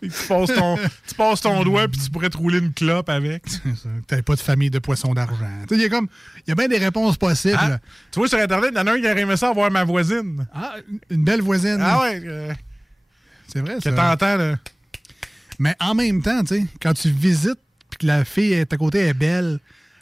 tu passes ton, tu passes ton doigt puis tu pourrais te rouler une clope avec. T'avais pas de famille de poissons d'argent. Il y a comme, il y a bien des réponses possibles. Ah, tu vois, sur Internet, il y en a un qui aurait aimé ça avoir ma voisine. Ah, une belle voisine. Ah ouais. euh, C'est vrai, que ça. t'entends, là. Mais en même temps, tu sais, quand tu visites puis que la fille est à côté est belle,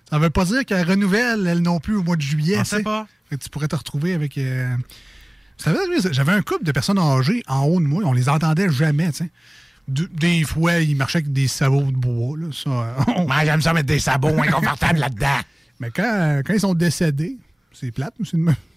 ça veut pas dire qu'elle renouvelle, elle non plus, au mois de juillet. Tu sais. pas. Fait que tu pourrais te retrouver avec. euh, Vous savez, j'avais un couple de personnes âgées en haut de moi, on les entendait jamais, tu sais. De- Des fois, ils marchaient avec des sabots de bois. Là, ça, euh, Moi, j'aime ça mettre des sabots inconfortables là-dedans. Mais quand, quand ils sont décédés, c'est plate,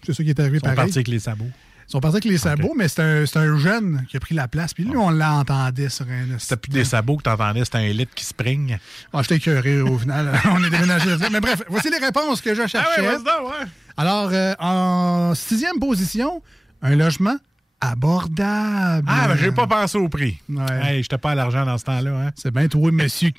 c'est ça qui est arrivé Ils sont pareil. partis avec les sabots. Ils sont partis avec les sabots, mais c'est un, un jeune qui a pris la place. Puis lui, on l'entendait sur un. C'était plus des sabots que t'entendais, c'était un lit qui spring. Ah, j'étais écœuré au final. on est déménagé. Mais bref, voici les réponses que je cherchais. Ah ouais. Alors, euh, en sixième position, un logement abordable. Ah, ben, j'ai pas pensé au prix. Ouais. Hey, j'étais pas à l'argent dans ce temps-là. Hein? C'est bien toi, monsieur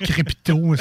Crépito.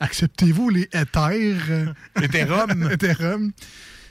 Acceptez-vous les éthers? euh, Ethereum. Ethereum.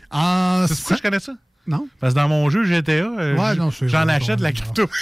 En C'est pourquoi je connais ça? Non. Parce que dans mon jeu GTA, euh, Ouais, j'en achète de la crypto.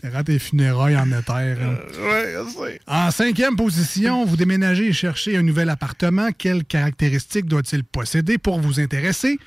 T'es tes funérailles en éther. hein. ouais, je sais. En cinquième position, vous déménagez et cherchez un nouvel appartement. Quelles caractéristiques doit-il posséder pour vous intéresser?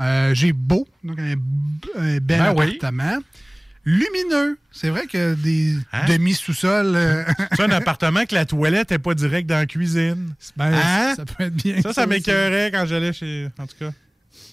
Euh, J'ai beau, donc un, un bel Ben oui. appartement. Lumineux. C'est vrai que des Hein? demi-sous-sols. euh, C'est un appartement que la toilette n'est pas direct dans la cuisine. ben, Hein? Ça peut être bien. Ça, ça m'écœurait quand j'allais chez. En tout cas.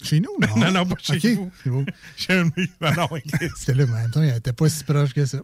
Chez nous, non? Non, non, pas chez Ok, vous. Chez un Ah non, oui. C'était là, mais en même temps, il n'était pas si proche que ça.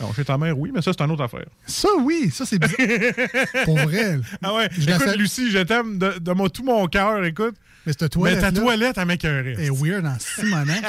Non, chez ta mère, oui, mais ça, c'est une autre affaire. Ça, oui, ça, c'est bien. Pour vrai. Ah ouais. Je écoute, Lucie, je t'aime de, de tout mon cœur, écoute. Mais cette Mais toilette. ta toilette, elle m'écœurait. est weird en Simonin.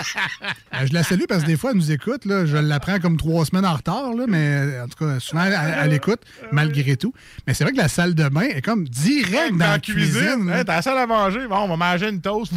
Euh, je la salue parce que des fois, elle nous écoute. Là, je l'apprends comme trois semaines en retard, là, mais en tout cas, souvent, elle, elle écoute, malgré tout. Mais c'est vrai que la salle de bain est comme direct dans, la cuisine. t'as la salle à manger. Bon, on va manger une toast.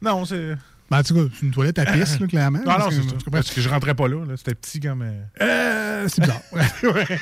non, c'est. Ben, en tout cas, c'est une toilette à pisse, là, clairement. Non, non, Parce c'est que- parce je rentrais pas là. là. C'était petit comme. euh, Euh, c'est bizarre. ouais.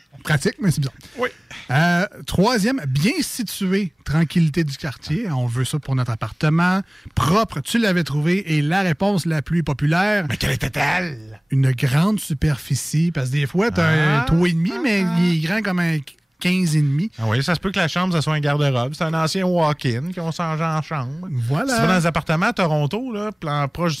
Pratique, mais c'est bizarre. Oui. Euh, troisième, bien situé. Tranquillité du quartier. On veut ça pour notre appartement. Propre, tu l'avais trouvé. Et la réponse la plus populaire. Mais quelle était-elle? Une grande superficie. Parce que des fois, t'as Ah. un toit et demi, mais il est grand comme un 15,5. Ah oui, ça se peut que la chambre, ça soit un garde-robe. C'est un ancien walk-in qu'on s'en en chambre. Voilà. Si tu vas dans les appartements à Toronto, là, plan proche du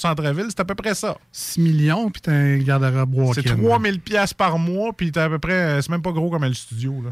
centre-ville, c'est à peu près ça. 6 millions, puis t'as un garde-robe walk-in. C'est 3000 pièces par mois, puis t'as à peu près... C'est même pas gros comme le studio, là.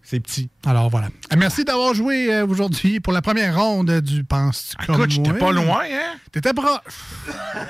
C'est petit. Alors voilà. Euh, Merci d'avoir joué euh, aujourd'hui pour la première ronde du Penses-tu comme Écoute, j'étais moi? pas loin, hein? T'étais proche.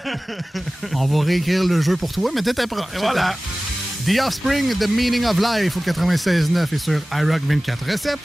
On va réécrire le jeu pour toi, mais t'étais proche. Et voilà. The Offspring, The Meaning of Life au 96.9 et sur iRock 24.7.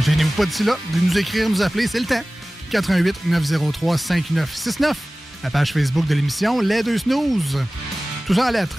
Gênez-vous pas d'ici là, de nous écrire, nous appeler, c'est le temps. 88 903 5969. La page Facebook de l'émission Les Deux Snooze. Tout ça en lettres.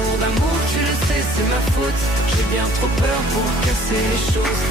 Amour d'amour, tu le sais, c'est ma faute. J'ai bien trop peur pour casser les choses.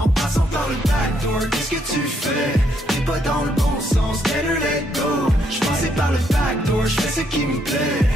En passant par le backdoor, qu'est-ce que tu fais? T'es pas dans le bon sens, better let go. Je passais par le backdoor, je fais ce qui me plaît.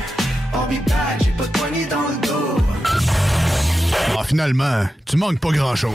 Be back, j'ai pas de poignée dans le dos. Ah, finalement, tu manques pas grand-chose.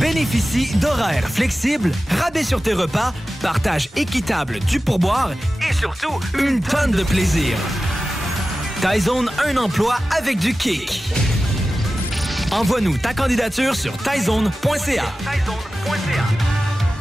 Bénéficie d'horaires flexibles, rabais sur tes repas, partage équitable du pourboire et surtout une tonne de plaisir. Tyzone, un emploi avec du kick. Envoie-nous ta candidature sur tyzone.ca.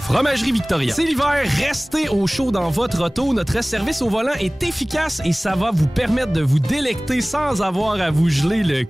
Fromagerie Victoria. C'est l'hiver, restez au chaud dans votre auto. Notre service au volant est efficace et ça va vous permettre de vous délecter sans avoir à vous geler le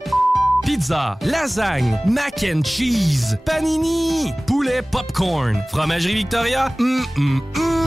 Pizza, lasagne, mac and cheese, panini, poulet popcorn, fromagerie Victoria, hum, hum, hum.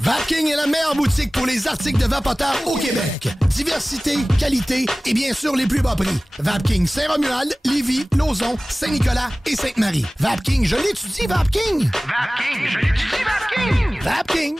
Vapking est la meilleure boutique pour les articles de vapoteurs au Québec. Diversité, qualité et bien sûr les plus bas prix. Vapking Saint-Romuald, Lévis, Lauson, Saint-Nicolas et Sainte-Marie. Vapking, je l'étudie, Vapking! Vapking, je l'étudie, Vapking! Vapking!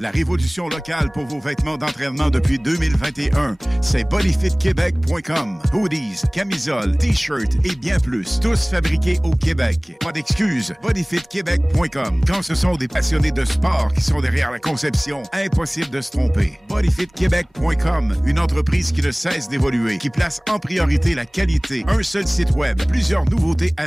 La révolution locale pour vos vêtements d'entraînement depuis 2021, c'est bodyfitquebec.com. Hoodies, camisoles, t-shirts et bien plus, tous fabriqués au Québec. Pas d'excuses, bodyfitquebec.com. Quand ce sont des passionnés de sport qui sont derrière la conception, impossible de se tromper. bodyfitquebec.com, une entreprise qui ne cesse d'évoluer, qui place en priorité la qualité. Un seul site web, plusieurs nouveautés à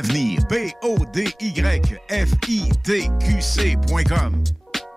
venir. B O D Y F I T Q C.com.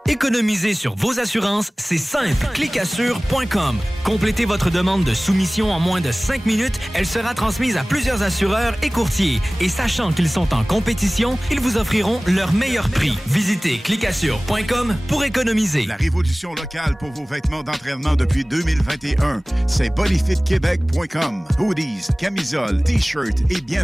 Économiser sur vos assurances, c'est simple. Clicassure.com. Complétez votre demande de soumission en moins de 5 minutes. Elle sera transmise à plusieurs assureurs et courtiers. Et sachant qu'ils sont en compétition, ils vous offriront leur meilleur prix. Visitez clicassure.com pour économiser. La révolution locale pour vos vêtements d'entraînement depuis 2021, c'est bodyfitquebec.com. Hoodies, camisoles, t-shirts et bien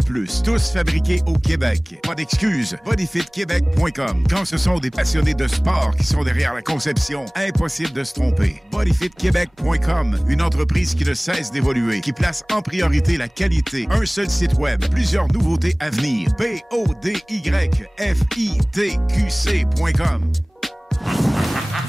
plus, tous fabriqués au Québec. Pas d'excuses, bodyfitquebec.com. Quand ce sont des passionnés de sport qui sont derrière la conception, impossible de se tromper. bodyfitquebec.com, une entreprise qui ne cesse d'évoluer, qui place en priorité la qualité. Un seul site web, plusieurs nouveautés à venir. B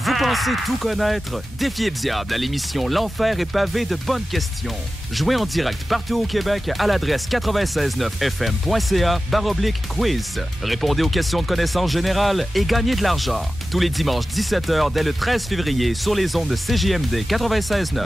Vous pensez tout connaître? Défiez le diable à l'émission L'Enfer est pavé de bonnes questions. Jouez en direct partout au Québec à l'adresse 969fm.ca baroblique quiz. Répondez aux questions de connaissances générales et gagnez de l'argent. Tous les dimanches 17h dès le 13 février sur les ondes de CJMD 96.9.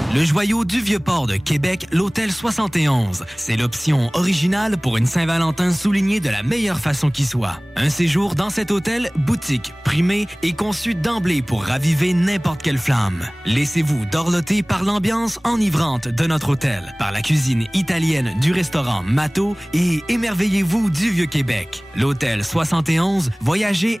Le joyau du Vieux-Port de Québec, l'Hôtel 71. C'est l'option originale pour une Saint-Valentin soulignée de la meilleure façon qui soit. Un séjour dans cet hôtel, boutique, primé et conçu d'emblée pour raviver n'importe quelle flamme. Laissez-vous dorloter par l'ambiance enivrante de notre hôtel, par la cuisine italienne du restaurant Mato et émerveillez-vous du Vieux-Québec. L'Hôtel 71, voyagez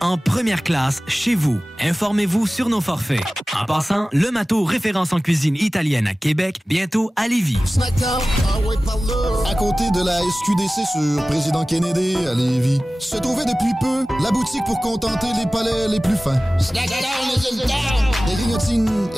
en première classe chez vous. Informez-vous sur nos forfaits. En passant, le Mato référence en cuisine italienne à Québec, bientôt à Lévis. Snackdown, ah. À côté de la SQDC sur Président Kennedy à Lévis, se trouvait depuis peu la boutique pour contenter les palais les plus fins. Des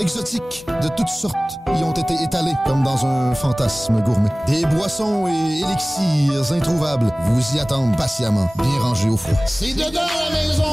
exotiques de toutes sortes y ont été étalées comme dans un fantasme gourmet. Des boissons et élixirs introuvables vous y attendent patiemment, bien rangés au froid. C'est dedans la maison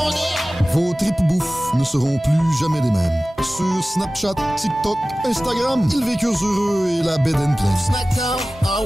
Vos tripes bouffe ne seront plus jamais les mêmes. Sur Snapchat, TikTok, Instagram, ils vécurent heureux et la bed and pleine. Snackdown, ah.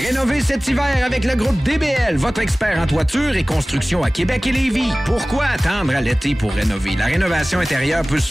Rénovez cet hiver avec le groupe DBL, votre expert en toiture et construction à Québec et Lévis. Pourquoi attendre à l'été pour rénover? La rénovation intérieure peut se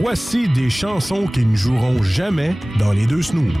Voici des chansons qui ne joueront jamais dans les deux snooze.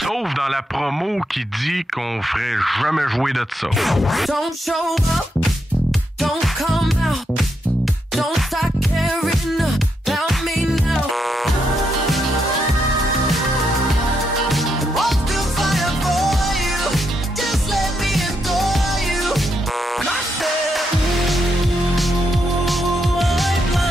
Sauf dans la promo qui dit qu'on ferait jamais jouer de ça. Don't show up, don't come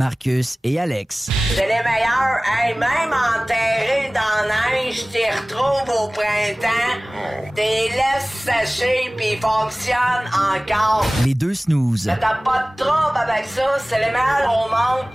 Marcus et Alex. C'est les meilleurs. Hey, même enterrés dans la neige, t'y retrouves au printemps. T'es laisses sécher puis ils fonctionnent encore. Les deux snooze. T'as pas de trouble avec ça. C'est les meilleurs au monde.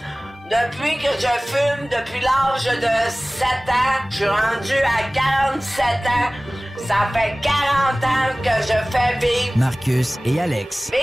Depuis que je fume, depuis l'âge de 7 ans, je suis rendu à 47 ans. Ça fait 40 ans que je fais vivre. Marcus et Alex. Vive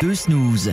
les... Deux snooze.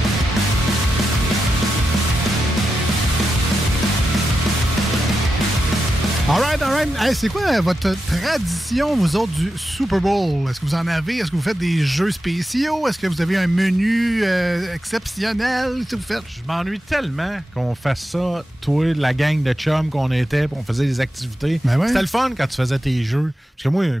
Hey, c'est quoi votre tradition, vous autres, du Super Bowl? Est-ce que vous en avez? Est-ce que vous faites des jeux spéciaux? Est-ce que vous avez un menu euh, exceptionnel? Qu'est-ce que vous faites? Je m'ennuie tellement qu'on fasse ça, toi, la gang de chums qu'on était, puis on faisait des activités. Ben ouais. C'était le fun quand tu faisais tes jeux. Parce que moi, euh,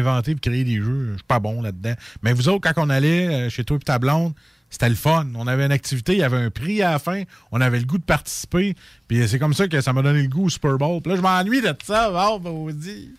inventer et créer des jeux, je suis pas bon là-dedans. Mais vous autres, quand on allait euh, chez toi et ta blonde, c'était le fun. On avait une activité, il y avait un prix à la fin, on avait le goût de participer. Puis c'est comme ça que ça m'a donné le goût au Super Bowl. Puis là, je m'ennuie de ça. Oh, ben, on dit.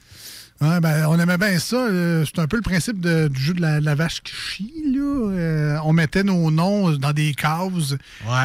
Ouais, ben, on aimait bien ça. euh, C'est un peu le principe de- du jeu de la, de la vache qui chie. Là. Euh, on mettait nos noms dans des cases,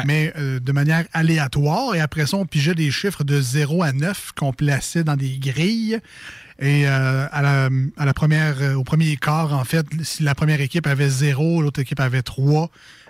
mais euh, de manière aléatoire. Et après ça, on pigeait des chiffres de 0 à 9 qu'on plaçait dans des grilles. Et euh, à, la, à la première, euh, au premier quart, en fait, si la première équipe avait 0, l'autre équipe avait 3.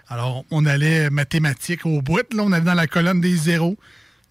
Alors, on allait mathématiques au bout. Là, on allait dans la colonne des 0,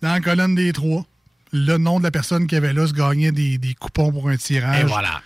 dans la colonne des 3 le nom de la personne qui avait là se gagnait des, des coupons pour un tirage. Et voilà.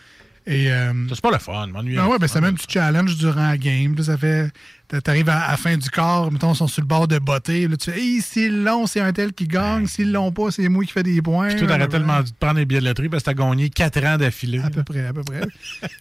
Et, euh, C'est pas le fun, m'ennuie. ben ouais, ben c'est même du challenge durant la game. Là, ça fait. T'a- T'arrives à, la fin du quart, mettons, ils sont sur le bord de botter. Là, tu fais, hey, s'ils l'ont, c'est un tel qui gagne. S'ils l'ont pas, c'est moi qui fais des points. Puis toi, t'aurais tellement dû te prendre des billets de loterie parce que t'as gagné 4 ans d'affilée. À peu près, à peu près.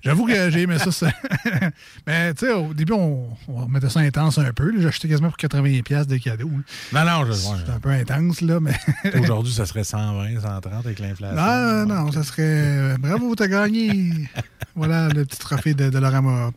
J'avoue que j'ai aimé ça. ça. Mais tu sais, au début, on, on mettait ça intense un peu. J'ai acheté quasiment pour 80$ de cadeaux. Non, non, je C'est un peu intense, là, mais. Aujourd'hui, ça serait 120, 130 avec l'inflation. Non, non, ça serait. euh, Bravo, t'as gagné. voilà le petit trophée de Dollarama.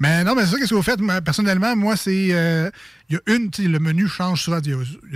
Mais non, mais c'est ça, qu'est-ce que vous faites? Personnellement, moi, c'est. euh, Il y a une, le menu change souvent. Il y,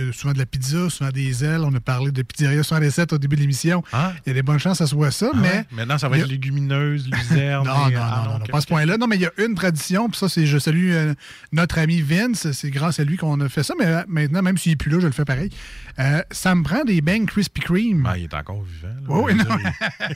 a, souvent de la pizza, souvent des ailes. On a parlé de pizzeria 67 au début de l'émission. Il y a des bonnes chances que ça soit ça, Ah mais. ouais? Maintenant, ça va a- être légumineuse, luzerne. non, et- non, ah, non, non, ok, pas à ce point-là. Non, mais il y a une tradition, puis ça, c'est je salue euh, notre ami Vince. C'est grâce à lui qu'on a fait ça, mais euh, maintenant, même s'il n'est plus là, je le fais pareil. Euh, ça me prend des bangs Krispy Kreme. Ah, il est encore vivant. là. Oui, non.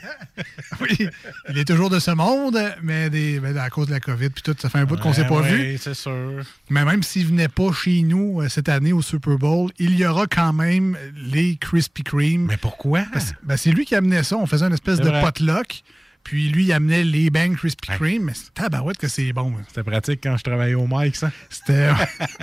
oui, il est toujours de ce monde, mais des, ben, à cause de la COVID, puis tout, ça fait un bout qu'on ne s'est Ouais, pas ouais, vu. c'est sûr. Mais même s'il venait pas chez nous euh, cette année au Super Bowl, il y aura quand même les Krispy Kreme. Mais pourquoi? Ben, c'est lui qui amenait ça. On faisait une espèce de potluck. Puis lui, il amenait les bangs Krispy Kreme. Mais c'est tabarouette que c'est bon. hein. C'était pratique quand je travaillais au Mike, ça. C'était.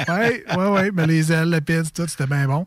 ouais, ouais, ouais. Mais les ailes, la pizza, tout, c'était bien bon.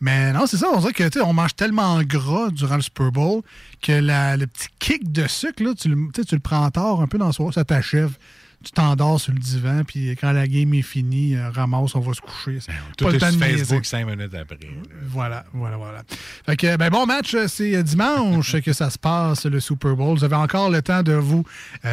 Mais non, c'est ça. On dirait que, on mange tellement gras durant le Super Bowl que la- le petit kick de sucre, là, tu, le, tu le prends tard un peu dans le soir, ça t'achève. Tu t'endors sur le divan, puis quand la game est finie, euh, ramasse, on va se coucher. Ben Tout pas le est temps sur de niaiser. Facebook cinq minutes après. Voilà, voilà, voilà. Fait que, ben, bon match, euh, c'est euh, dimanche que ça se passe, le Super Bowl. Vous avez encore le temps de vous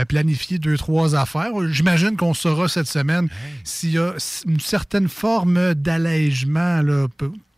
planifier deux, trois affaires. J'imagine qu'on saura cette semaine s'il y a une certaine forme d'allègement, là,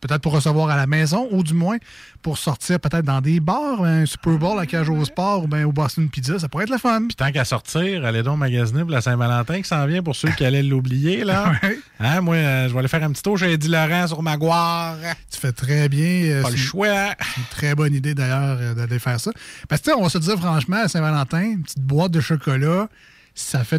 peut-être pour recevoir à la maison, ou du moins pour sortir peut-être dans des bars, un Super Bowl à Cage au Sport ou bien au Boston Pizza. Ça pourrait être le fun. Puis tant qu'à sortir, allez donc magasiner pour la Saint-Valentin qui s'en vient pour ceux qui allaient l'oublier, là. Hein, moi, euh, je vais aller faire un petit tour chez Eddie Laurent sur Maguire. Tu fais très bien. euh, Pas le c'est- choix. C'est une très bonne idée d'ailleurs euh, d'aller faire ça. Parce que tu sais, on va se dire franchement, à Saint-Valentin, une petite boîte de chocolat, ça fait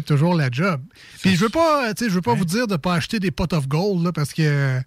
toujours la job. Puis je veux pas, tu sais, je veux pas vous dire de pas acheter des pot of gold là, parce que.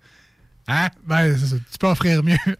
Hein? Ben, c'est ça, tu peux offrir mieux.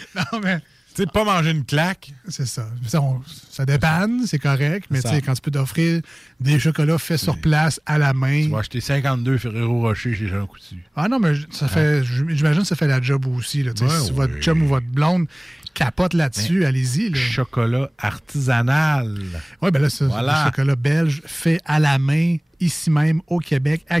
non, mais. Tu sais, pas manger une claque. C'est ça. Ça, on- ça dépanne, c'est correct, mais tu sais, quand tu peux t'offrir des chocolats faits sur place à la main. Tu vas acheter 52 Ferrero Rocher chez Jean Coutu. Ah non, mais ça fait, j'imagine que ça fait la job aussi. Là, Ouais, si votre chum ou votre blonde capotent là-dessus, allez-y. là. Chocolat artisanal. Oui, ben là, c'est Voilà. chocolat belge fait à la main, ici même, au Québec, à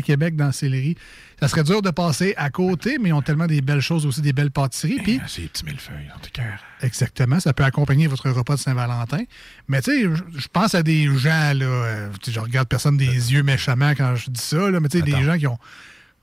Québec, dans Céleri. Ça serait dur de passer à côté, mais ils ont tellement des belles choses aussi, des belles pâtisseries. Puis, C'est les petits millefeuilles, en tout cas. exactement, ça peut accompagner votre repas de Saint-Valentin. Mais tu sais, je- pense à des gens, là, euh, je regarde personne des yeux méchamment quand je dis ça, là, mais tu sais, des gens qui ont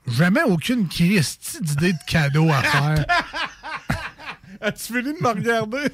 jamais aucune Christie d'idée de cadeau à faire. As-tu fini de me regarder?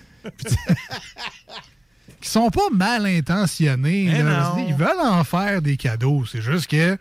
Qui sont pas mal intentionnés. Là. Ils veulent en faire des cadeaux. C'est juste que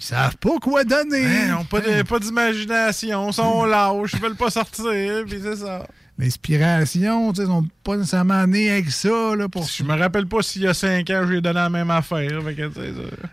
ils savent pas quoi donner. Ils n'ont pas d'imagination, ils sont lâches, ils veulent pas sortir, puis c'est ça. L'inspiration, tu sais, ils sont pas nécessairement nés avec ça. Là, pour... Je me rappelle pas s'il y a 5 ans, je lui ai donné la même affaire. Fait que,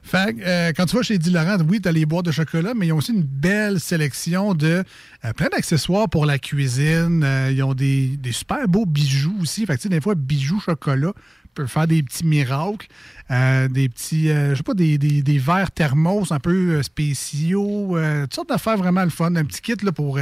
Fait que, euh, quand tu vas chez Di Laurent, oui, tu as les boîtes de chocolat, mais ils ont aussi une belle sélection de euh, plein d'accessoires pour la cuisine. Euh, ils ont des, des super beaux bijoux aussi. Fait que, tu sais, des fois, bijoux chocolat peut faire des petits miracles. Euh, des petits, je sais pas, des, des, des verres thermos un peu spéciaux. toutes sortes d'affaires vraiment le fun. Un petit kit là, pour.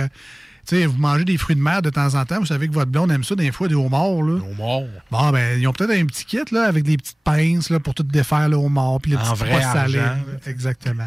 Sais, vous mangez des fruits de mer de temps en temps. Vous savez que votre blonde aime ça, des fois, des homards. Là. Homards. Bon, ben, ils ont peut-être un petit kit là, avec des petites pinces là, pour tout défaire le homard. Puis les En petits vrai argent, Exactement.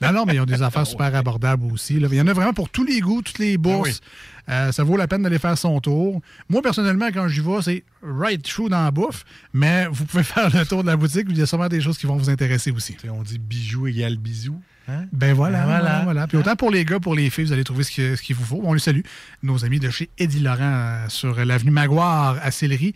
non, non, mais ils ont des affaires super abordables aussi. là. Il y en a vraiment pour tous les goûts, toutes les bourses. Euh, ça vaut la peine d'aller faire son tour. Moi, personnellement, quand j'y vais, c'est right true dans la bouffe, mais vous pouvez faire le tour de la boutique. Il y a sûrement des choses qui vont vous intéresser aussi. on dit bijoux égale bisous. Hein? Ben voilà, Ben voilà. voilà, voilà. Puis autant pour les gars, pour les filles, vous allez trouver ce que- ce qu'il vous faut. On les salue. Nos amis de chez Eddie Laurent euh, sur l'avenue Maguire à Sillery.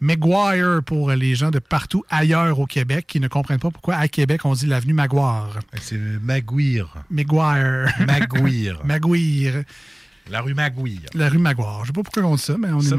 Maguire pour les gens de partout ailleurs au Québec qui ne comprennent pas pourquoi à Québec on dit l'avenue Maguire. C'est Maguire. Maguire. Maguire. Maguire. La rue Maguire. La rue Maguire. Je sais pas pourquoi on dit ça, mais on est. C'est.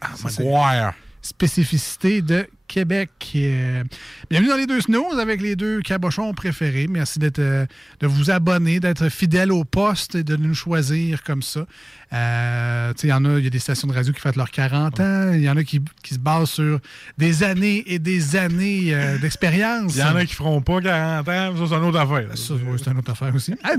Ah, Maguire. Spécificité de Québec. Euh, bienvenue dans les deux snooze avec les deux cabochons préférés. Merci d'être, euh, de vous abonner, d'être fidèle au poste et de nous choisir comme ça. Euh, il y en a, il y a des stations de radio qui fêtent leurs 40 ans. Il y en a qui, qui se basent sur des années et des années d'expérience. Il y en a qui feront pas 40 ans, ça, c'est une autre affaire. Ça, oui, c'est une autre affaire aussi. Hey,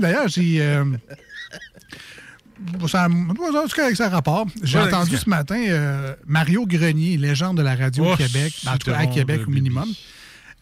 D'ailleurs, j'ai. Ça, en tout cas, avec ça rapport. J'ai Ouais, entendu ce matin euh, Mario Grenier, légende de la radio Oh, au Québec, en tout cas à Québec au minimum.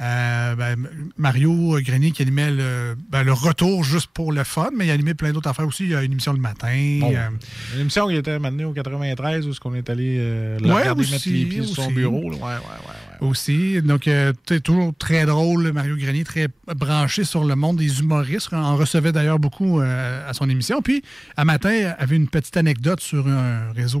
Euh, ben, Mario Grenier qui animait le, ben, le retour juste pour le fun, mais il animait plein d'autres affaires aussi. Il y a une émission le matin. Bon. euh, Une émission qui était maintenue au 93, où est-ce qu'on est allé euh, Ouais, regarder aussi, mettre les pieds sur son bureau. là. Ouais, ouais, ouais. ouais. Aussi. Donc, euh, tu toujours très drôle, Mario Grenier, très branché sur le monde des humoristes. On en recevait d'ailleurs beaucoup euh, à son émission. Puis, à matin, avait une petite anecdote sur un réseau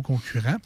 concurrent.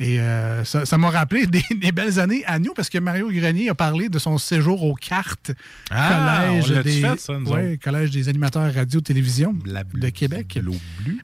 Et euh, ça m'a rappelé des, des belles années à nous parce que Mario Grenier a parlé de son séjour aux cartes. Ah, collège, on des, fait, ça, nous ouais, collège des animateurs radio-télévision de Québec.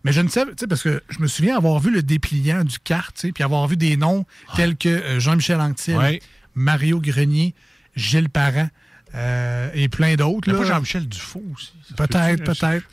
Mais je ne sais, parce que je me souviens avoir vu le dépliant du carte, puis avoir vu des noms tels que euh, Jean-Michel Anctil, Ouais. Mario Grenier, Gilles Parent euh, et plein d'autres. Pas Jean-Michel Dufault aussi. Peut-être, peut-être.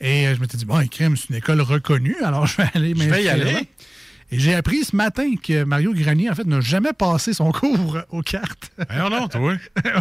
Et euh, je m'étais dit, bon, crème, c'est une école reconnue, alors je vais aller Je vais y aller. là. Et j'ai appris ce matin que Mario Grenier, en fait, n'a jamais passé son cours aux cartes. Voyons donc, toi.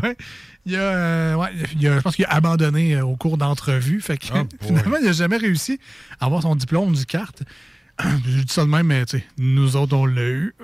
Ouais. Il a, euh, ouais, il a- je pense qu'il a abandonné au cours d'entrevue. Fait que, Oh finalement, il n'a jamais réussi à avoir son diplôme du carte. Je dis ça de même, mais tu sais, nous autres, on l'a eu.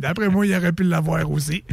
D'après moi, il aurait pu l'avoir aussi.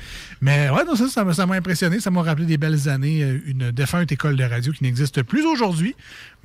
Mais ouais, non, ça, ça m'a- ça m'a impressionné. Ça m'a rappelé des belles années. euh, Une défunte école de radio qui n'existe plus aujourd'hui,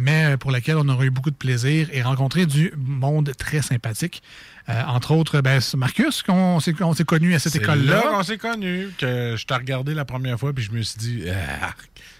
mais pour laquelle on aurait eu beaucoup de plaisir et rencontré du monde très sympathique. Euh, entre autres, ben, Marcus, qu'on s'est qu'on s'est connu à cette école-là. là qu'on s'est connus, que je t'ai regardé la première fois, puis je me suis dit, ah,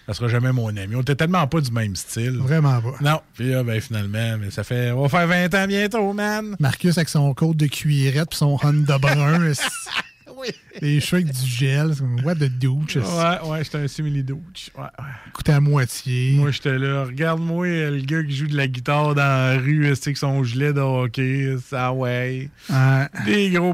ça sera jamais mon ami. On était tellement pas du même style. Vraiment pas. Non. Puis là, ben, finalement, mais ça fait. On va faire 20 ans bientôt, man. Marcus avec son côte de cuirette puis son Honda brun. Les cheveux avec du gel. c'est comme, What the douche. Ouais, ouais, j'étais un simili-douche. Ouais, à moitié. Moi, j'étais là. Regarde-moi, le gars qui joue de la guitare dans la rue, c'est avec son gilet de hockey. Ça, ouais. Ouais. Des gros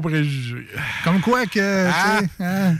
préjugés. Comme quoi que. Ah! hein,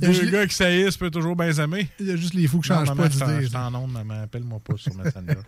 Deux juste- gars qui saillissent peut toujours bien s'aimer. Il y a juste les fous qui changent pas d'idée. Je t'en onde, maman. Appelle-moi pas sur Messenger.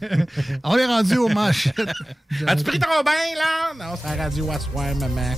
On est rendu au manchettes. As-tu pris ton bain, là? Non, c'est la radio à soir, maman.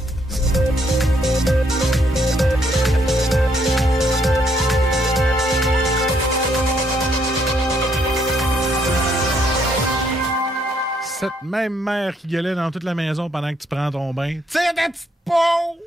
cette même mère qui gueulait dans toute la maison pendant que tu prends ton bain. Tire ta petite peau!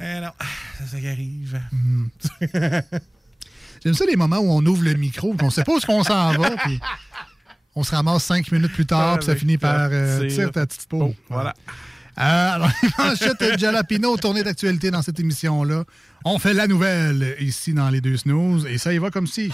Eh non, c'est ça qui arrive. J'aime ça les moments où on ouvre le micro, qu'on sait pas où est-ce qu'on s'en va, puis on se ramasse cinq minutes plus tard, puis ça Avec finit par euh, petite- tire ta petite peau. Voilà. Euh, alors, les manchettes de Jalapino, tournée d'actualité dans cette émission-là. On fait la nouvelle ici dans les deux snooze, et ça y va comme si.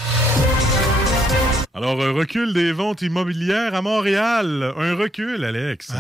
Alors, un recul des ventes immobilières à Montréal. Un recul, Alex.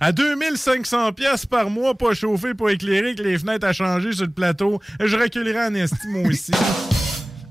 À 2500 pièces par mois, pas chauffé, pas éclairé, que les fenêtres à changer sur le plateau. Je reculerai en estime aussi.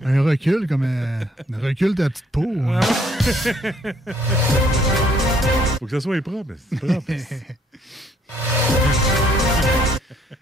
Un recul, comme euh, un recul de ta petite peau. hein. Faut que ça soit propre.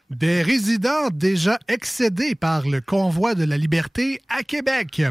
Des résidents déjà excédés par le convoi de la liberté à Québec.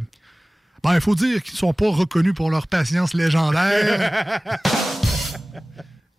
Ben, il faut dire qu'ils ne sont pas reconnus pour leur patience légendaire.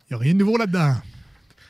Il n'y a rien de nouveau là-dedans.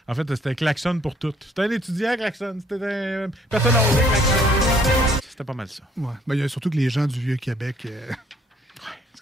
En fait, c'était klaxon pour tout. C'était un étudiant klaxon. C'était un personne âgée klaxon. C'était pas mal ça. Ouais. Ben, il y a surtout que les gens du Vieux-Québec. euh,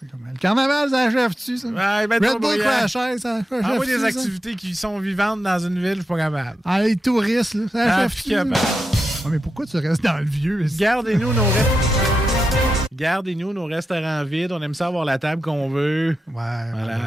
comme le carnaval, ça achève-tu, ça? Ouais, ben, Red Bull. Crasher, ça Ah oui, achève-tu, des ça? activités qui sont vivantes dans une ville, je suis pas capable. Ah, les touristes, là, ça Ah, achève-tu? Ouais, mais pourquoi tu restes dans le vieux? Gardez-nous nos restaurants. Gardez-nous nos restaurants vides. On aime ça avoir la table qu'on veut. Ouais, voilà.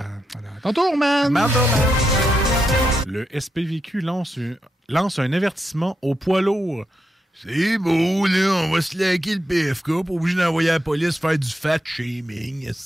Ton tour, man! Ton tour, man. Le SPVQ lance lance un avertissement au poids lourd. C'est beau, là, on va se laquer le PFK pour obligé d'envoyer la police faire du fat shaming.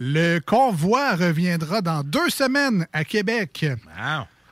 Le convoi reviendra dans deux semaines à Québec.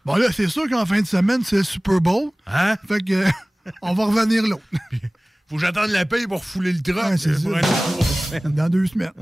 Bon, là, c'est sûr qu'en fin de semaine, c'est le Super Bowl. Hein? Fait que, euh, on va revenir là. Faut que j'attende la paye pour fouler le truck. Ouais, semaines. Dans deux semaines.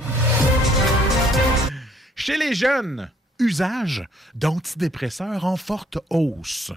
Chez les jeunes, usage d'antidépresseurs en forte hausse.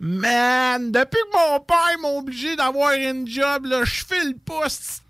Man, depuis que mon père m'a obligé d'avoir une job, là, je file pas ce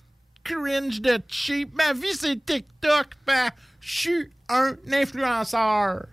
cringe de cheap. Ma vie, c'est TikTok, pis je suis un influenceur.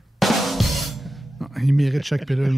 Il mérite chaque pilule.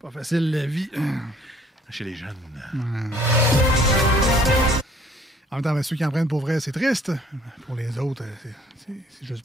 Pas facile, la vie. Chez les jeunes. En même temps, ben, ceux qui en prennent pour vrai, c'est triste. Pour les autres, euh, c'est- juste.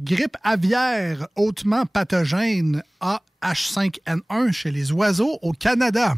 Grippe aviaire hautement pathogène AH5N1 chez les oiseaux au Canada.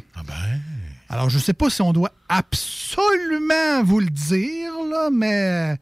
Alors, je ne sais pas si on doit absolument vous le dire, là, mais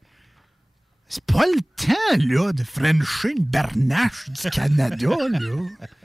c'est pas le temps, là, de frencher une bernache du Canada, là.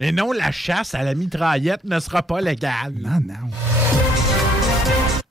Et non, la chasse à la mitraillette ne sera pas légale. Non, non.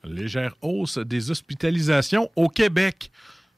Légère hausse des hospitalisations au Québec.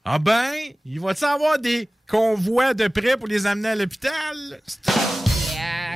Ah ben, il va-t-il avoir des convois de prêt pour les amener à l'hôpital?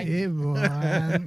Et voilà.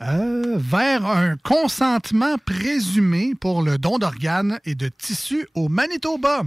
Euh, vers un consentement présumé pour le don d'organes et de tissus au Manitoba.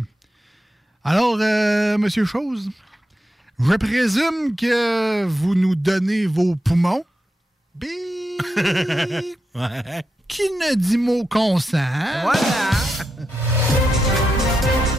Alors, euh, Monsieur Chose, je présume que vous nous donnez vos poumons. Bip! Qui ne dit mot consent? Voilà!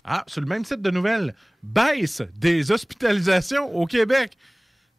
Ah, sur le même site de nouvelles, baisse des hospitalisations au Québec.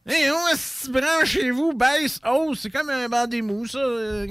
Hé, où est-ce que tu branches chez vous? Baisse, hausse, c'est comme un banc des mous, ça. euh,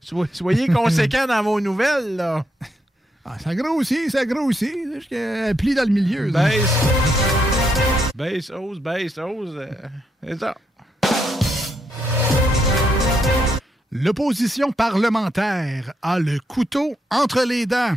Soyez conséquents dans vos nouvelles, là. Ah, ça grossit, ça grossit. Qu'elle plie dans le milieu. Baisse. Baisse, hausse, baisse, hausse. euh, c'est ça. L'opposition parlementaire a le couteau entre les dents.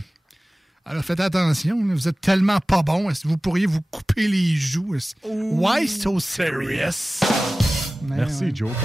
Alors faites attention, là, vous êtes tellement pas bon, est-ce que vous pourriez vous couper les joues? Why so serious? Merci, ouais. Joker.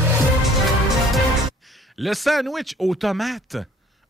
Le sandwich aux tomates.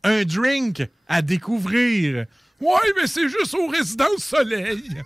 Un drink à découvrir. Ouais, mais c'est juste aux résidences soleil.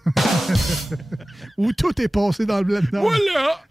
Où tout est passé dans le bled nord.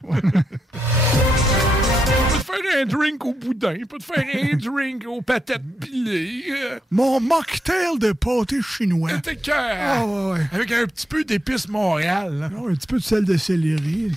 Voilà. peut te faire un drink au boudin, peut te faire un drink aux patates pilées. euh, Mon mocktail de pâté chinois. T'es. Ah, ouais, ouais. Avec un petit peu d'épices Montréal. Non, un petit peu de sel de céleri.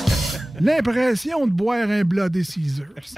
L'impression de boire un Bloody Caesars.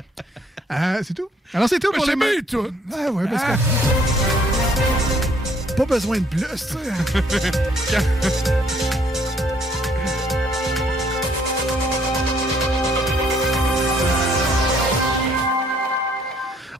Euh, c'est tout? Alors, c'est tout Ben, pour c'est les... bien tout. Ah, ouais, parce que... Pas besoin de plus, tu sais.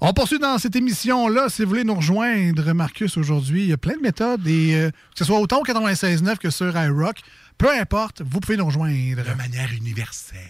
On poursuit dans cette émission-là. Si vous voulez nous rejoindre, Marcus, aujourd'hui, il y a plein de méthodes, et, euh, que ce soit autant au 96.9 que sur iRock. Peu importe, vous pouvez nous rejoindre. De manière universelle.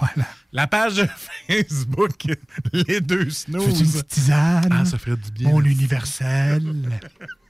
Voilà. La page Facebook, les deux snooze. Fais une petite tisane? Ah, ça ferait du bien. Mon universel.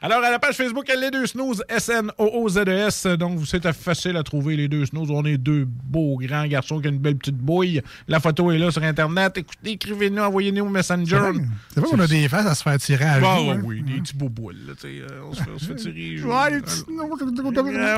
Alors, à la page Facebook, les deux snooze, S-N-O-O-Z-E-S. E Donc, c'est facile à trouver, les deux snooze. On est deux beaux grands garçons qui ont une belle petite bouille. La photo est là sur Internet. Écoutez, écrivez-nous, envoyez-nous au Messenger. C'est vrai qu'on a des faces à se faire tirer à Ah, ouais, hein. oui, des petits beaux boules. là, euh, on, se fait, on se fait tirer. Ouais, les petits-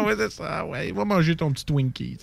ouais, c'est ça. Ouais, va manger ton petit Twinkie.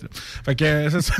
Fait que, euh, c'est ça.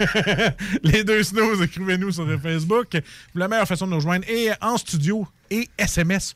Les deux snooze, écrivez-nous sur Facebook. La meilleure façon de nous rejoindre est en studio et SMS.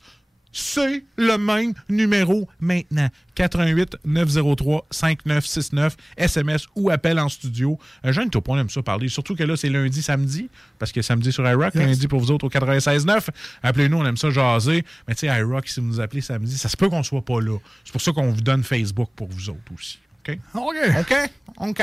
C'est le même numéro maintenant. 88 903 5969 SMS ou appel en studio. Euh, Jeanne Taupon on aime ça parler. Surtout que là, c'est lundi, samedi, parce que samedi sur iRock, Yes. lundi pour vous autres au 96.9. Appelez-nous, on aime ça jaser. Mais tu sais, iRock, si vous nous appelez samedi, ça se peut qu'on soit pas là. C'est pour ça qu'on vous donne Facebook pour vous autres aussi. OK? OK. OK? OK.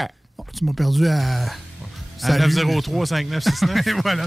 Tu m'as perdu à. À Salut. 903 5969. Et voilà.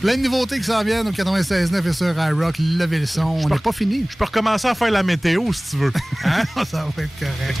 Plein de nouveautés qui s'en viennent au 96.9 et sur iRock. Levez le son. On n'est pas fini. Je peux recommencer à faire la météo si tu veux. Hein? Ça va être correct.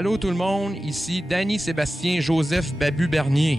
Allô tout le monde, ici Danny Sébastien Joseph Babu Bernier.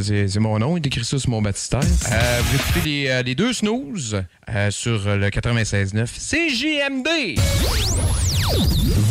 C'est mon nom, il écrit ça sur mon baptistère. Euh, vous écoutez les, euh, les deux snooze euh, sur le 96.9 CJMD.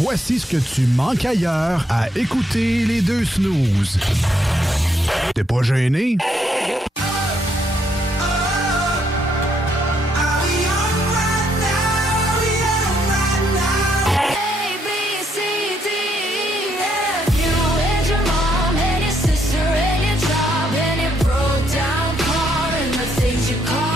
Voici ce que tu manques ailleurs à écouter les deux snooze. T'es pas gêné?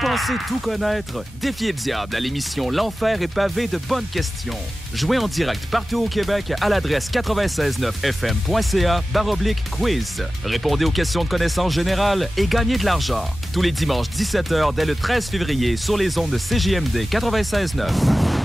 Pensez tout connaître? Défiez le diable à l'émission L'Enfer est pavé de bonnes questions. Jouez en direct partout au Québec à l'adresse 969fm.ca baroblique quiz. Répondez aux questions de connaissance générale et gagnez de l'argent. Tous les dimanches 17h dès le 13 février sur les ondes de CJMD 96.9.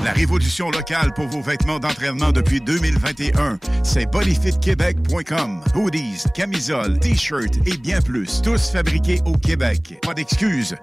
La révolution locale pour vos vêtements d'entraînement depuis 2021, c'est bodyfitquebec.com. Hoodies, camisoles, t-shirts et bien plus, tous fabriqués au Québec. Pas d'excuses,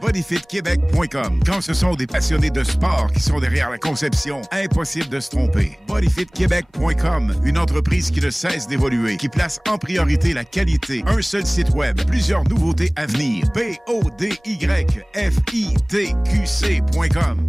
Quand ce sont des passionnés de sport qui sont derrière la conception, impossible de se tromper. bodyfitquebec.com, une entreprise qui ne cesse d'évoluer, qui place en priorité la qualité. Un seul site web, plusieurs nouveautés à venir. B O D Y F I T Q C.com.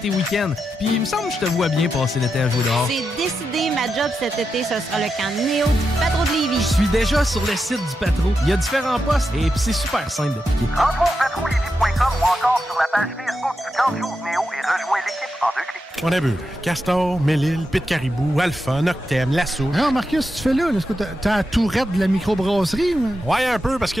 tes week-ends. Puis il me semble que je te vois bien passer l'été à jouer dehors. C'est décidé, ma job cet été, ce sera le camp Néo du patron de Lévis. Je suis déjà sur le site du Patro. Il y a différents postes et puis c'est super simple d'appliquer. Rentre au patrolévis.com ou encore sur la page Facebook du camp jour Néo et rejoins l'équipe en deux clics. On a vu Castor, Mélile, Pit Caribou, Alpha, Noctem, Lasso. Non, Marcus, tu fais là. Est-ce que t'as- t'as la tourette de la microbrasserie? ou? Ouais, un peu, parce que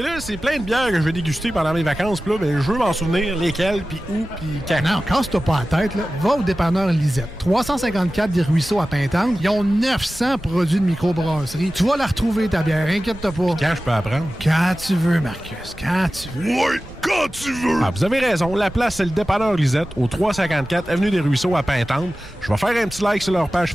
là, c'est plein de bières que je vais déguster pendant mes vacances. Puis là, ben, je veux m'en souvenir lesquelles, puis où, puis quand. Non, casse-toi pas la tête. Là. Va au dépanneur Lisette. 354 des Ruisseaux à Pintante. Ils ont 900 produits de microbrasserie. Tu vas la retrouver, ta bière. Inquiète-toi pas. Quand je peux apprendre? Quand tu veux, Marcus. Quand tu veux. Ouais, quand tu veux! Ah, vous avez raison. La place, c'est le dépanneur Lisette, au 354 Avenue des Ruisseaux à Pintante. Je vais faire un petit like sur leur page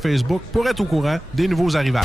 Facebook pour être au courant des nouveaux arrivages.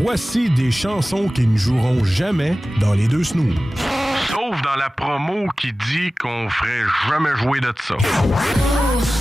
Voici des chansons qui ne joueront jamais dans les deux snooze. Sauf dans la promo qui dit qu'on ferait jamais jouer de ça.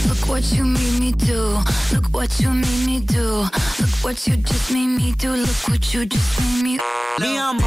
Look what you made me do. Look what you made me do. Look what you just made me do. Look what you just made me Be humble.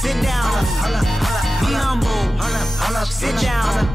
Sit down. Be humble. Sit down.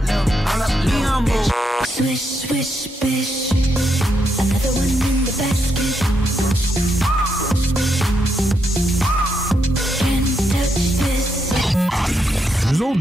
Be humble. Swish, swish,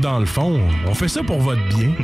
dans le fond, on fait ça pour votre bien.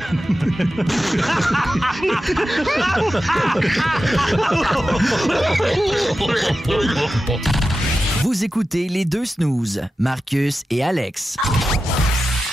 Vous écoutez les deux snooze, Marcus et Alex.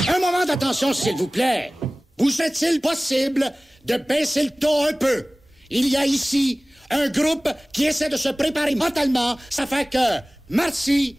Un moment d'attention, s'il vous plaît. Vous est-il possible de baisser le ton un peu? Il y a ici un groupe qui essaie de se préparer mentalement. Ça fait que, merci,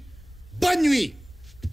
bonne nuit.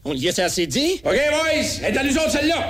On y est assez dit? OK, boys, elle est à nous autres, celle-là.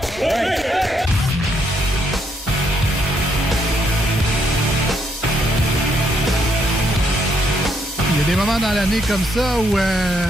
Il y a des moments dans l'année comme ça où. euh,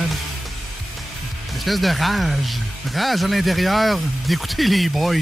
une espèce de rage. Rage à l'intérieur d'écouter les boys.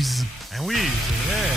Ben oui, c'est vrai.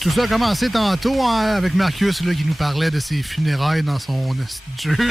Tout ça a commencé tantôt hein, avec Marcus là, qui nous parlait de ses funérailles dans son jeu.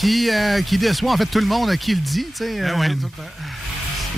qui, euh, qui déçoit en fait tout le monde à qui il dit. tu sais, Ben euh, ouais, tout le temps.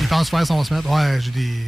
il pense faire son semaine. Ouais, j'ai des,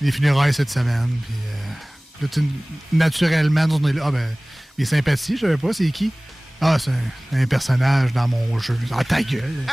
des funérailles cette semaine. Puis, euh, là, tu- naturellement, on est là. Ah, ben, les sympathies, je savais pas, c'est qui? Ah, c'est un, un personnage dans mon jeu. Ah, ta gueule!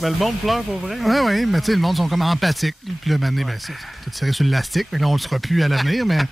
Mais le monde pleure pour vrai. Oui, oui, mais tu sais, le monde sont comme empathiques. Puis là, maintenant, ben, c'est tout tiré sur l'élastique. Mais là, on le sera plus à l'avenir, mais.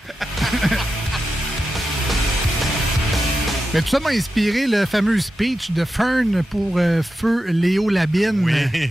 mais tout ça m'a inspiré le fameux speech de Fern pour euh, Feu Léo Labine. Oui.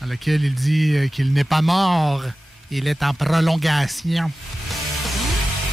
Dans lequel il dit euh, qu'il n'est pas mort, il est en prolongation.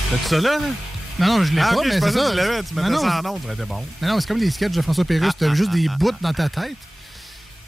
T'as-tu ça là, là? Non, non, je l'ai Ah, pas, ok, je mais c'est que ça. tu l'avais, tu mettais Non, ça en ondes, été bon. Non, non, c'est comme les sketchs de François Pérusse. Ah, tu juste des bouts dans ta tête.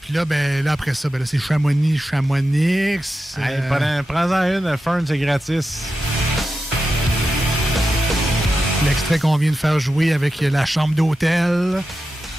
Puis là, ben, là, après ça, ben, là, c'est Chamonix, Chamonix. Hey, euh, prends- Prends-en une, Fern, c'est gratis. L'extrait qu'on vient de faire jouer avec la chambre d'hôtel,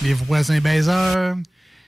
les voisins baiseurs.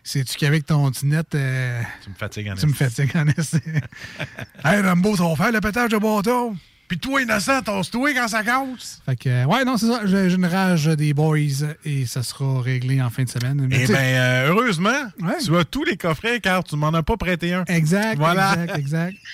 Sais-tu qu'avec ton dinette, euh, Tu me fatigues en tu me fatigues en. Hey, Rambo, va faire le pétage de bâton. Puis toi, innocent, tosse-toi quand ça casse. Fait que, euh, ouais, non, c'est ça. J'ai une rage des boys et ça sera réglé en fin de semaine. Mais Eh bien, euh, heureusement, tu as tous les coffrets car tu m'en as pas prêté un. Exact, Voilà. exact, exact.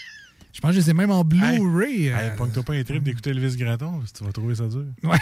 Je pense que je les ai même en Blu-ray. euh, Hey, Pogne-toi pas un trip d'écouter Elvis Gratton, parce que tu vas trouver ça dur. Ouais.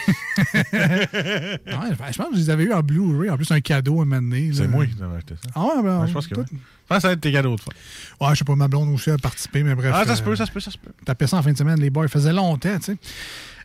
Je pense que je les avais eu en Blu-ray. En plus, un cadeau à donné, C'est moi qui t'avais acheté ça. Ah ouais, ben, Ouais, je pense que tout- oui. Je pense que ça va être tes cadeaux de fois. Ouais, je sais pas, ma blonde aussi a participé, mais bref. Ah, ça se euh, peut, ça se peut, ça se peut. Tapé ça en fin de semaine, les boys. Il faisait longtemps, tu sais.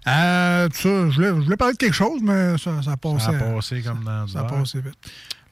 Euh, ça, je voulais, je voulais parler de quelque chose, mais ça, ça a passé. Ça a passé comme dans Ça a du beurre. passé vite.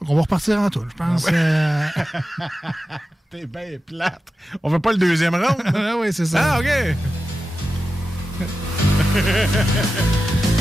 Donc, on va repartir en tout, je pense. Ah ouais. euh, T'es bien plate. On veut pas le deuxième round? Ah oui, c'est ça. Ah, OK.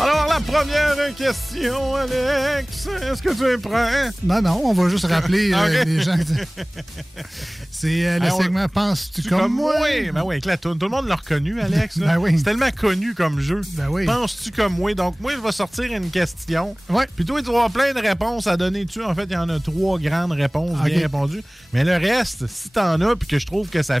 Alors, la première question, Alex. Est-ce que tu es prêt? Non, non, on va juste rappeler euh, les gens. C'est euh, le segment Penses-tu Tu comme, moi? Ben oui, avec la toune. Tout le monde l'a reconnu, Alex. Ben oui. C'est tellement connu comme jeu. Ben oui. Penses-tu comme moi? Donc, moi, je vais sortir une question. Ouais. Puis toi, tu vas avoir plein de réponses à donner dessus. En fait, il y en a trois grandes réponses bien répondues. Mais le reste, si t'en as puis que je trouve que ça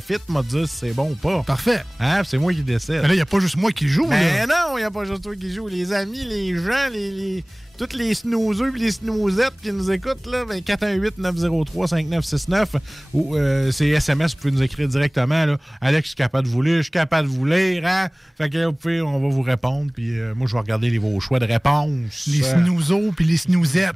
fit, m'a dit si c'est bon ou pas. Parfait. Hein? C'est moi qui décide. Mais là, il n'y a pas juste moi qui joue. Mais là. non, il n'y a pas juste toi qui joue. Les amis, les gens, les, les- tous les snoozeux et les snoozettes qui nous écoutent, là, ben 418-903-5969 ou euh, c'est SMS, vous pouvez nous écrire directement. Là. Alex, je suis capable de vous lire, je suis capable de vous lire. Hein? Fait que vous pouvez, on va vous répondre. Puis euh, moi, je vais regarder les, vos choix de réponse. Les Euh, snoozos puis les snoozettes.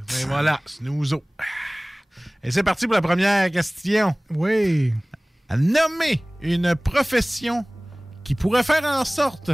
et voilà, snoozo. Et c'est parti pour la première question. Oui. Nommez une profession qui pourrait faire en sorte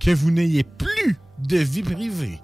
que vous n'ayez plus de vie privée.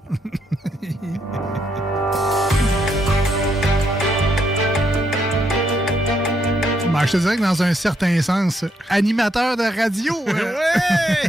Ben, je te dirais que dans un certain sens, animateur de radio. euh,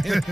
Ouais!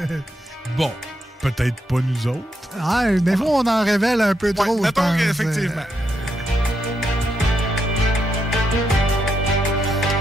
bon, peut-être pas nous autres. ouais, des fois, on en révèle un peu trop. je Mettons pense. qu'effectivement.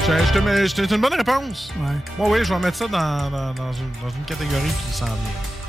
Je, je te mets- je te- c'est une bonne réponse. Ouais. Ouais, oui, je vais mettre ça dans, dans- dans une, dans une catégorie qui s'en vient.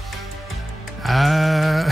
Euh...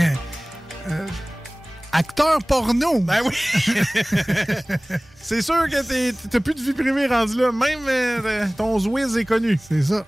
euh, Acteur porno. Ben oui. C'est sûr que t'as plus de vie privée rendu là. Même euh, ton Zwiz est connu. C'est ça.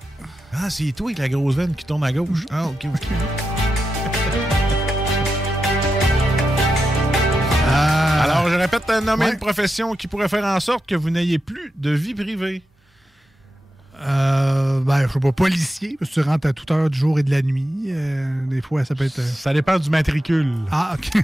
Ah, c'est toi avec la grosse veine qui tourne à gauche. Ah, OK, OK. Alors, je répète, euh, nommer Ouais. une profession qui pourrait faire en sorte que vous n'ayez plus de vie privée. Euh, ben, je sais pas, policier, parce que tu rentres à toute heure du jour et de la nuit. Euh, des fois, ça peut être. euh, Ça dépend du matricule. Ah, OK.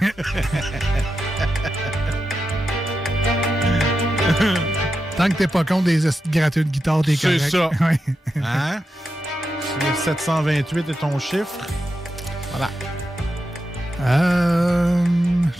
Tant que t'es pas contre des esti de guitare, t'es C'est correct. ça. Ouais. Hein? Si le 728 est ton chiffre. Voilà. Euh,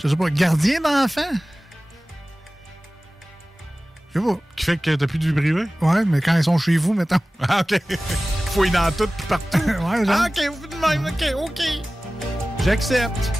je sais pas, gardien d'enfant? Je sais pas. Qui fait que t'as plus de vie privée? Ouais, mais quand ils sont chez vous, mettons. Ah, OK. Fouille dans tout partout. ouais, genre. Ah, OK, vous de même. OK, OK. J'accepte.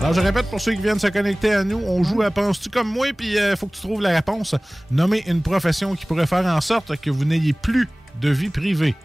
Alors, je répète pour ceux qui viennent se connecter à nous, on joue à Penses-tu comme moi, puis il faut que tu trouves la réponse. Nommez une profession qui pourrait faire en sorte que vous n'ayez plus de vie privée.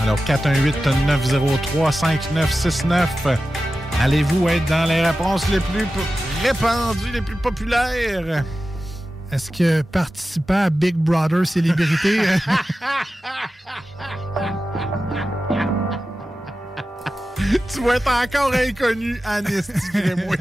Alors, 418-903-5969. Allez-vous être dans les réponses les plus répandues, les plus populaires? Est-ce que participant à Big Brother Célébrité? tu vas être encore inconnu, Anis, moi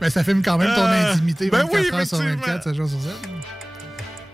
ben, ça filme quand même ton Euh, intimité ben 24 oui, heures sur effectivement. 24, 7 jours sur 7.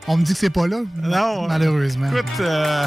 On me dit que c'est pas là. Non. Malheureusement. Écoute, euh,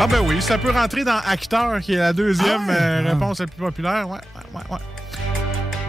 ah ben oui, ça peut rentrer dans acteur, qui est la deuxième Ah euh, Ah. réponse la plus populaire. Ouais, ouais, ouais.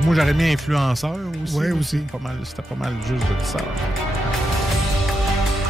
Moi, j'aurais mis influenceur aussi. Là. aussi. C'était pas mal, juste de ça.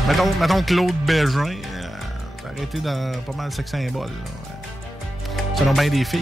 Mettons, mettons Claude Bégin, euh, été dans pas mal sex symbole. Selon bien des filles.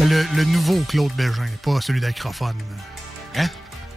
Le, le nouveau Claude Bégin, pas celui d'acrophone. Hein?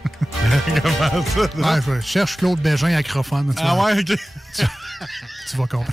Comment ça? Ouais, je cherche Claude Bégin acrophone. tu Ah ouais, ok. Tu vas comprendre.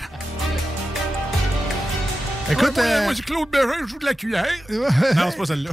Écoute, Ouais, moi, euh, moi, c'est Claude Bégin, je joue de la cuillère. non, c'est pas celle-là.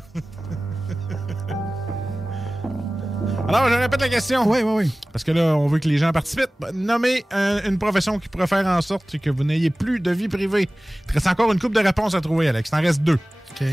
Alors, je répète la question. Oui, oui, oui. Parce que là, on veut que les gens participent. Nommez un- une profession qui pourrait faire en sorte que vous n'ayez plus de vie privée. Il te reste encore une coupe de réponses à trouver, Alex. Il t'en reste deux. OK.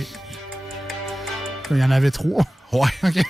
Il y en avait trois. Ouais. OK.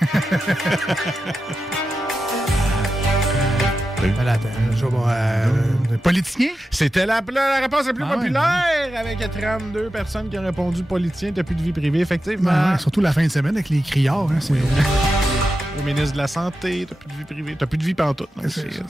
politicien? C'était la, réponse la plus Ah ouais, populaire avec 32 personnes qui ont répondu politicien, t'as plus de vie privée, effectivement. Ouais, ouais, surtout la fin de semaine avec les criards. hein, Au ministre de la Santé, t'as plus de vie privée, t'as plus de vie pantoute. c'est ça.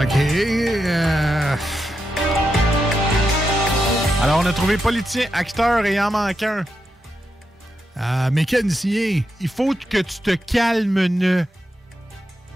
OK. euh, Alors, on a trouvé politicien, acteur et en manque un. Euh, mécanicien. Il faut que tu te calmes, ne.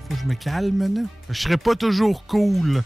Faut que je me calme, là. Je serais pas toujours cool.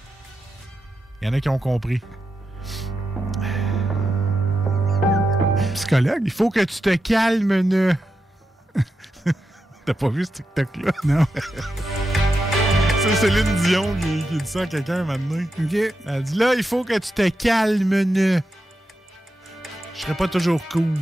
Il y en a qui ont compris. Psychologue? Il faut que tu te calmes, ne. T'as pas vu ce TikTok-là? Non. C'est Céline Dion qui, qui dit ça à quelqu'un maintenant. OK. Elle dit là, il faut que tu te calmes, ne. Je serais pas toujours cool.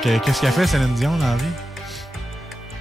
Fait que, qu'est-ce qu'elle fait, Céline Dion, dans la vie?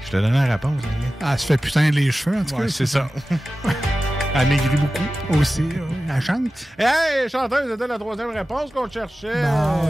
Je te donne la réponse. gars. Ah, elle se fait putain les cheveux, en tout Ouais, cas. c'est ça. Elle maigrit beaucoup. Aussi, oui. Elle chante. Hey, chanteuse, c'était la troisième réponse qu'on cherchait.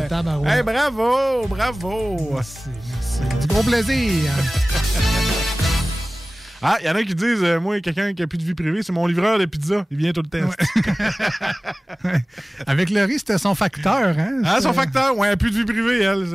Tabarouette. hey, bravo, bravo. C'est du gros plaisir. Ah, il y en a qui disent, euh, moi, quelqu'un qui a plus de vie privée, c'est mon livreur de pizza. Il vient tout le temps. Avec le riz, c'était son facteur. Hein? Ah, son facteur, ouais, plus de vie privée, elle.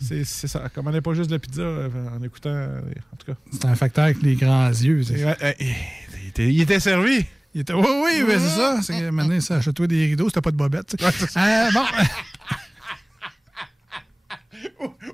C'est euh, ça. ça. Commandait pas juste de la pizza euh, en écoutant. euh, en tout cas. C'est un facteur avec les grands yeux. Ouais, il, était, il était servi. Il était, oui, oui, c'est ça. C'est que maintenant, ça achète-toi des rideaux, c'était pas de bobette. Euh, bon.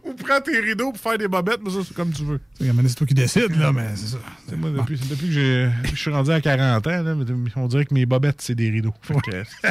Ou prends tes rideaux pour faire des bobettes, mais ça, c'est comme tu veux. C'est que maintenant, c'est toi qui décides, là, mais c'est ça. Moi, depuis, depuis que je suis rendu à 40 ans, là, on dirait que mes bobettes, c'est des rideaux. Que-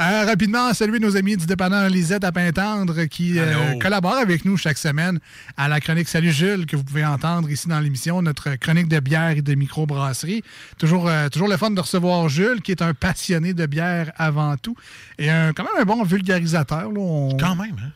Euh, rapidement, saluer nos amis du dépanneur Lisette à Pintendre qui euh, collaborent avec nous chaque semaine à la chronique Salut Jules que vous pouvez entendre ici dans l'émission, notre chronique de bière et de microbrasserie. Toujours, euh, toujours le fun de recevoir Jules qui est un passionné de bière avant tout et un, quand même un bon vulgarisateur. là. On- Quand même, hein?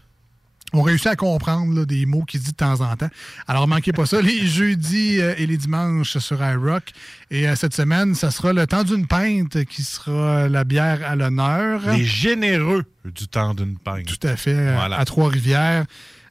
on réussit à comprendre là, des mots qu'il dit de temps en temps. Alors, manquez pas ça les jeudis euh, et les dimanches sur iRock. Et euh, cette semaine, ça sera le temps d'une pinte qui sera la bière à l'honneur. Les généreux du temps d'une pinte. Tout à fait, euh, Voilà. à Trois-Rivières.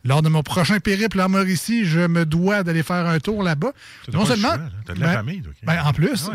Lors de mon prochain périple en Mauricie, je me dois d'aller faire un tour là-bas. Choix, là. T'as de la famille, toi, ok. ben, en plus,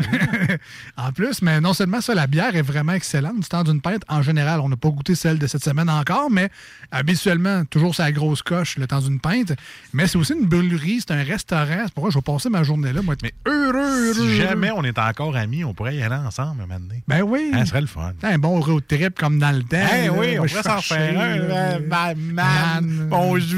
en plus, mais non seulement ça, la bière est vraiment excellente. Du temps d'une pinte, en général, on n'a pas goûté celle de cette semaine encore, mais habituellement, toujours sa grosse coche, le temps d'une pinte. Mais c'est aussi une brûlerie, c'est un restaurant. C'est pourquoi je vais passer ma journée là. Moi, être heureux, heureux, Si jamais on est encore amis, on pourrait y aller ensemble un moment donné. Ben oui. Ça serait le fun. Un bon road trip comme dans le temps. Eh oui, on pourrait s'en faire un. là, man,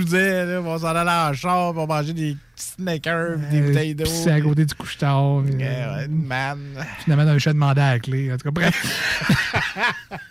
On jouait, là, on s'en allait en char, on mangeait des sneakers, puis des Euh, bouteilles d'eau. pisser à côté du couche-tard. Euh, man. Finalement, dans le chat demander à la clé. En tout cas, bref.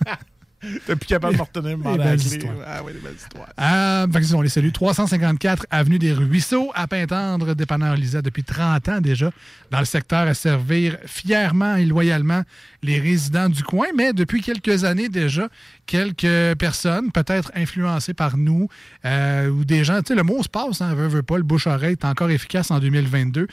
T'es plus capable de me retenir, belles clé. histoires. Ah oui, des belles histoires. Euh, fait que on les salue. 354 Avenue des Ruisseaux, à Pintendre, dépanneur Lisa, depuis 30 ans déjà, dans le secteur à servir fièrement et loyalement les résidents du coin. Mais depuis quelques années déjà, quelques personnes, peut-être influencées par nous, euh, ou des gens, tu sais, le mot se passe, hein, veut, veut pas, le bouche-oreille est encore efficace en 2022.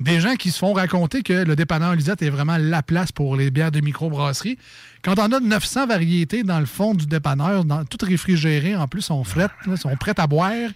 Des gens qui se font raconter que le dépanneur Lisette est vraiment la place pour les bières de microbrasserie. Quand on a 900 variétés dans le fond du dépanneur, dans, tout réfrigéré, en plus, sont frettes, sont prêtes à boire.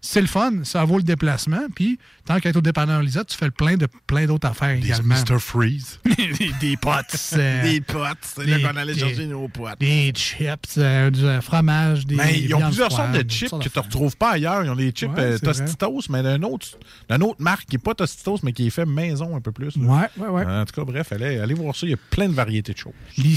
C'est le fun, ça vaut le déplacement. Puis, tant qu'à être au dépanneur Lisette, tu fais le plein de plein d'autres affaires Des également. Mr. Freeze. des, potes. euh, Des potes, c'est là qu'on allait des- chercher nos potes. Des chips, euh, du euh, fromage, des. Mais ils ont plusieurs sortes de chips que tu ne retrouves pas ailleurs. Ils ont des chips Ouais, euh, vrai. Tostitos, mais d'une autre, autre marque qui n'est pas Tostitos, mais qui est fait maison un peu plus. là. Ouais, ouais, ouais. En tout cas, bref, allez, allez voir ça. Il y a plein de variétés de choses. les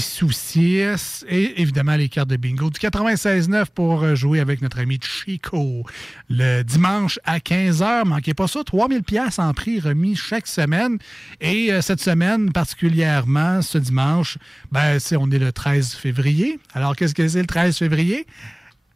saucisses et évidemment les cartes de bingo. Du 96.9 pour jouer avec notre ami Chico. Le dimanche à 15h, manquez pas ça, 3000 pièces en prix remis chaque semaine. Et euh, cette semaine particulièrement, ce dimanche, ben, c'est, on est le 13 février. Alors qu'est-ce que c'est le 13 février?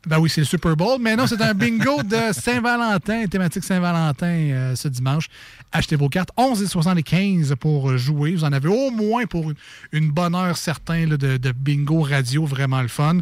Ben oui, c'est le Super Bowl. Mais non, c'est un bingo de Saint-Valentin, thématique Saint-Valentin euh, ce dimanche. Achetez vos cartes. 11 et 75 pour jouer. Vous en avez au moins pour une, une bonne heure certaine là, de, de bingo radio, vraiment le fun.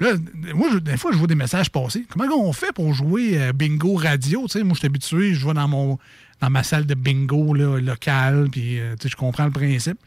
Là, moi, je- des fois, je vois des messages passer. Comment on fait pour jouer euh, bingo radio? Moi, je suis habitué, je vais dans mon dans ma salle de bingo là, locale, puis euh, je comprends le principe.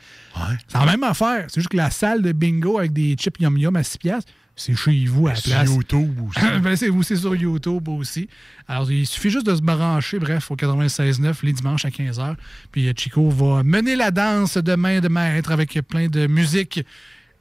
C'est la même affaire. C'est juste que la salle de bingo avec des chips yum-yum à 6 piastres, c'est chez vous à la Sur place. YouTube aussi. ben, c'est c'est sur YouTube aussi. Alors, il suffit juste de se brancher, bref, au 96.9 les dimanches à 15h. Puis euh, Chico va mener la danse de main de maître avec plein de musique,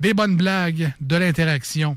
des bonnes blagues, de l'interaction.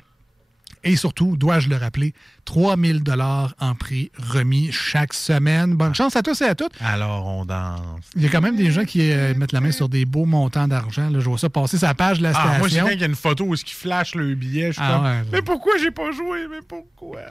Et surtout, dois-je le rappeler, 3000 dollars en prix remis chaque semaine. Bonne chance à tous et à toutes. Alors, on danse. Il y a quand même des gens qui euh, mettent la main sur des beaux montants d'argent. là. Je vois ça passer la page de la Ah, moi, c'est station. quand il y a une photo où il flash le billet, je suis Ah comme, ouais, mais pourquoi j'ai pas joué? Mais pourquoi?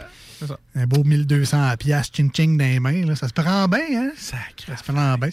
C'est ça. Un beau 1200 à piastres, ching-ching dans les mains. là. Ça se prend bien, hein? Ça se prend bien.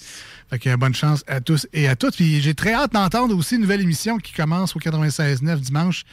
Fait que bonne chance à tous et à toutes. Puis j'ai très hâte d'entendre aussi une nouvelle émission qui commence au 96.9 dimanche.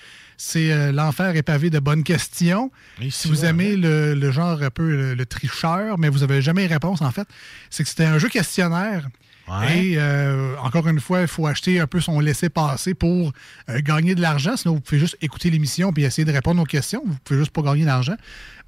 C'est euh, L'Enfer est pavé de bonnes questions. si vous aimez le, le genre un peu le, le tricheur, mais vous n'avez jamais réponse, en fait, c'est que c'était un jeu questionnaire. Ouais. Et euh, encore une fois, il faut acheter un peu son laisser-passer pour euh, gagner de l'argent. Sinon, vous pouvez juste écouter l'émission puis essayer de répondre aux questions. Vous pouvez juste pas gagner d'argent.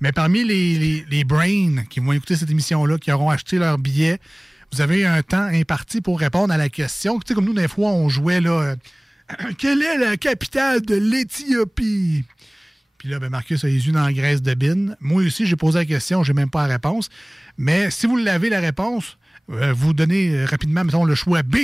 Mais parmi les, les, les brains qui vont écouter cette émission-là, qui auront acheté leur billet, vous avez un temps imparti pour répondre à la question. Tu sais, comme nous, des fois, on jouait là. Quelle est la capitale de l'Éthiopie? Puis là, ben Marcus a les yeux dans la graisse de bine. Moi aussi, j'ai posé la question, j'ai même pas la réponse. Mais si vous l'avez, la réponse, euh, vous donnez euh, rapidement, mettons, le choix B.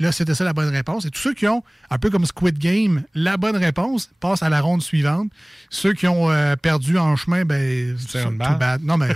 Puis là, c'était ça la bonne réponse. Et tous ceux qui ont, un peu comme Squid Game, la bonne réponse, passent à la ronde suivante. Ceux qui ont euh, perdu en chemin, ben, C'est une bad. Non, mais...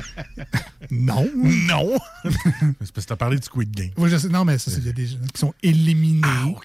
non. Non. c'est parce que t'as parlé du Squid Game. Oui, je sais. Non, mais ça, c'est- il y a des gens qui sont éliminés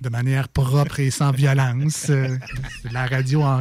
de manière propre et sans violence. Euh, de la radio en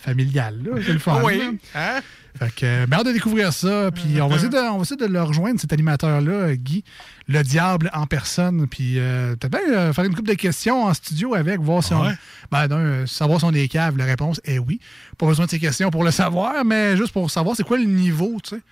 familiale, là. C'est le fun. Oui. Hein? Fait que, euh, ben, hâte de découvrir ça. Puis on va essayer de, on va essayer de le rejoindre, cet animateur-là, Guy, le diable en personne. Puis euh, peut-être bien euh, faire une couple de questions en studio avec, voir si on. Ben, d'un, euh, savoir si on est cave. La réponse est oui. Pas besoin de ces questions pour le savoir, mais juste pour savoir c'est quoi le niveau, tu sais.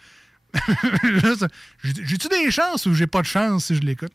J'ai-tu des chances ou j'ai pas de chance si je l'écoute?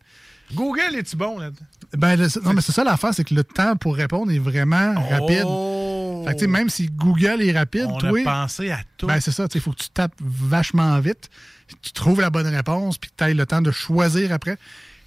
Google, es-tu bon là-dedans? Ben, le- non, mais c'est ça l'affaire, c'est que le temps pour répondre est vraiment rapide. Fait que, même si Google est rapide, Oh! On toi. a pensé à tout. Ben, c'est ça, il faut que tu tapes vachement vite, tu trouves la bonne réponse, puis que tu aies le temps de choisir après.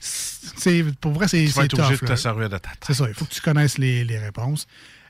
C'est, pour vrai, c'est, Tu vas être obligé de te servir de ta tête. C'est ça, il faut que tu connaisses les, les réponses.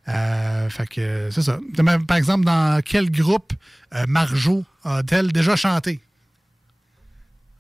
Euh, fait que c'est ça. Par exemple, dans quel groupe euh, Marjo a-t-elle déjà chanté?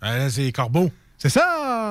Euh, c'est Corbeau. C'est ça!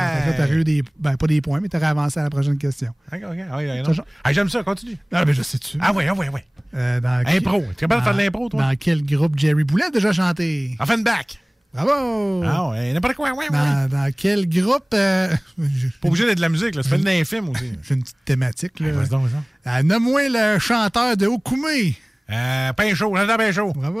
Là, t'aurais eu des. Ben, pas des points, mais t'aurais avancé à la prochaine question. Ok, ok. Ah, Ah, J'aime ça, continue. Ah, ben, je sais-tu. Ah oui, ah oui, oui. Euh, dans Impro. quel- Tu es capable de faire de l'impro, toi? Dans quel groupe Jerry Boulet a déjà chanté? Offenbach. Bravo! Ah ouais, n'importe quoi, ouais, ouais. Dans, dans quel groupe. euh, Pas obligé d'être de la musique, là. Ça fait de l'infime aussi. J'ai une petite thématique. Là. Vas-y donc. Euh, Nomme-moi le chanteur de Okoumé. Euh, pain chaud, j'entends pain chaud. Bravo!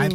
Hey,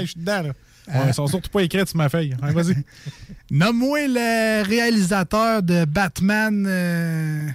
je suis dedans, là. Ouais, ils sont surtout pas écrits sur ma feuille. Ouais, Vas-y. Nomme-moi le réalisateur de Batman. euh,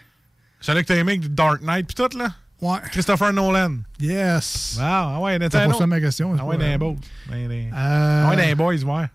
Celui que t'as aimé, Dark Knight pis tout, là? Ouais. Christopher Nolan. Yes. Ah, ah ouais, C'est un pas autre. ça ma question. Ah ouais. Dans les- Euh, Ah ouais, les boys, ouais.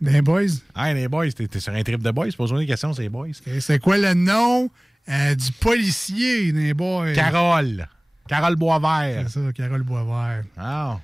Les boys? Ah, les boys, t'es sur un trip de boys, pose-moi des questions, c'est les boys. C'est quoi le nom euh, du policier les boys? Carole. Carole Boisvert. C'est ça, Carole Boisvert. Ah.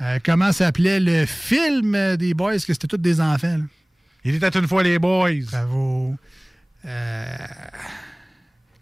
Euh, comment s'appelait le film des boys? Que c'était tous des enfants. là? Il était une fois les boys. Bravo. Euh...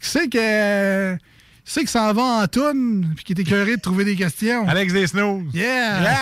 Qui c'est que. Qui c'est qui s'en va en toune puis qui est écœuré de trouver des questions? Alex Desnooze. Yeah!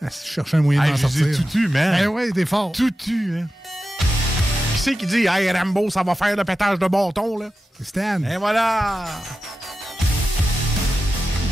Ah, Je cherchais un moyen Hey, d'en sortir. tout tu, man. Eh ouais, t'es fort. Tout tu, hein. Qui c'est qui dit, hey Rambo, ça va faire le pétage de bâton, là? C'est Stan. Et voilà!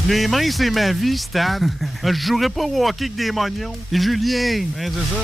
Les mains, c'est ma vie, Stan. je jouerais pas au hockey avec des mognons. Et Julien. Ben, c'est ça.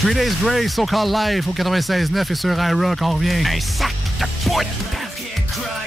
Three Days Grace, So Called Life au 96.9 et sur iRock, on revient. Un sac de poudre! Can't cry,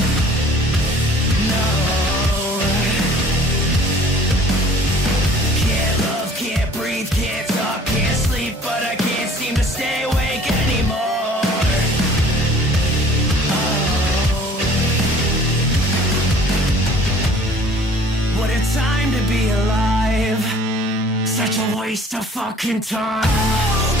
waste of fucking time.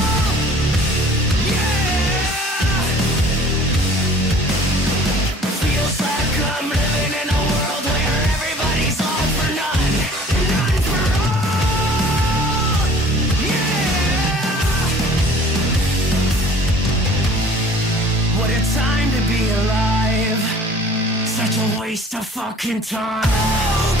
Waste of fucking time.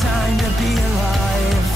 Time to be alive.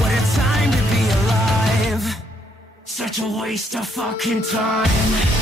What a time to be alive. Such a waste of fucking time.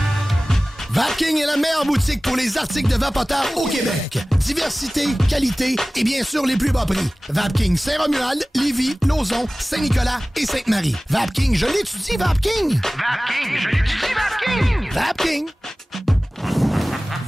Vapking est la meilleure boutique pour les articles de vapoteurs au Québec. Diversité, qualité et bien sûr les plus bas prix. Vapking Saint-Romuald, Lévis, Lauson, Saint-Nicolas et Sainte-Marie. Vapking, je l'étudie, Vapking! Vapking, je l'étudie, Vapking! Vapking!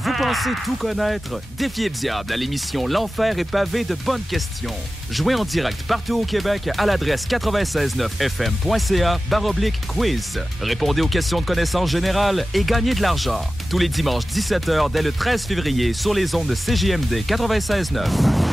Vous pensez tout connaître? Défiez le diable à l'émission L'Enfer est pavé de bonnes questions. Jouez en direct partout au Québec à l'adresse 969fm.ca baroblique quiz. Répondez aux questions de connaissances générales et gagnez de l'argent. Tous les dimanches 17h dès le 13 février sur les ondes de CJMD 96.9.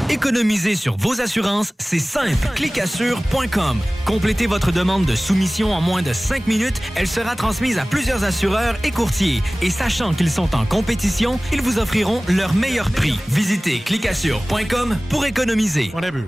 Économiser sur vos assurances, c'est simple. Clicassure.com. Complétez votre demande de soumission en moins de 5 minutes. Elle sera transmise à plusieurs assureurs et courtiers. Et sachant qu'ils sont en compétition, ils vous offriront leur meilleur prix. Visitez clicassure.com pour économiser. On a vu.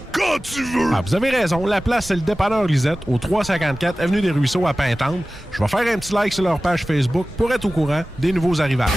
quand tu veux! Ah, vous avez raison. La place, c'est le dépanneur Lisette, au 354 Avenue des Ruisseaux à Pintante. Je vais faire un petit like sur leur page Facebook pour être au courant des nouveaux arrivages.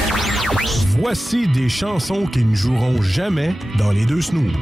Voici des chansons qui ne joueront jamais dans les deux snooze.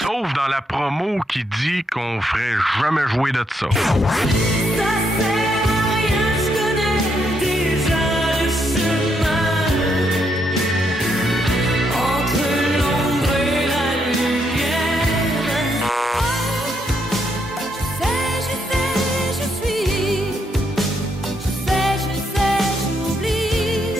Sauf dans la promo qui dit qu'on ferait jamais jouer de ça.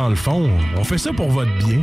Dans le fond, on fait ça pour votre bien.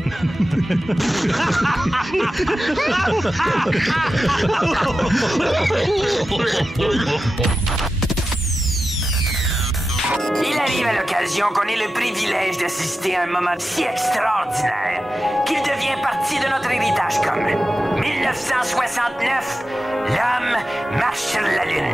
Il arrive à l'occasion qu'on ait le privilège d'assister à un moment si extraordinaire qu'il devient partie de notre héritage commun. 1969, l'homme marche sur la Lune.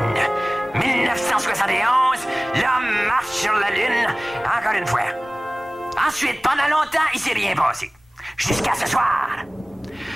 1971, l'homme marche sur la Lune encore une fois. Ensuite, pendant longtemps, il s'est rien passé. Jusqu'à ce soir.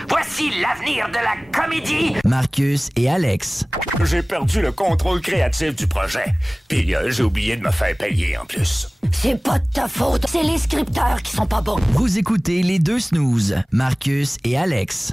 Voici l'avenir de la comédie. Marcus et Alex. J'ai perdu le contrôle créatif du projet. Puis euh, j'ai oublié de me faire payer en plus. C'est pas de ta faute, c'est les scripteurs qui sont pas bons. Vous écoutez les deux snooze, Marcus et Alex.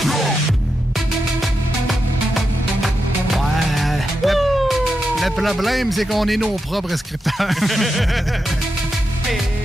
Ouais. Le, le problème, c'est qu'on est nos propres scripteurs.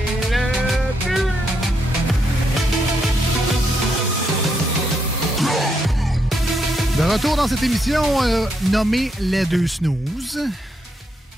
De retour dans cette émission euh, nommée Les Deux Snooze.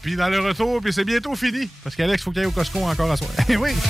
Puis dans le retour, puis c'est bientôt fini. Parce qu'Alex, faut qu'il aille au Costco encore à soir. Eh oui.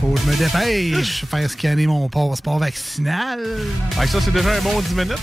Faut que je me dépêche, faire scanner mon passeport vaccinal. Ah, ça, c'est déjà un bon 10 minutes.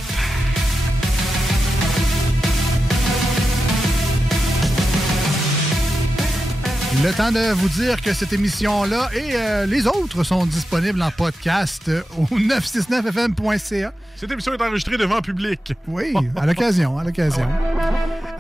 Le temps de vous dire que cette émission-là et euh, les autres sont disponibles en podcast euh, au 969fm.ca. Cette émission est enregistrée devant public. Oui, à l'occasion, à l'occasion.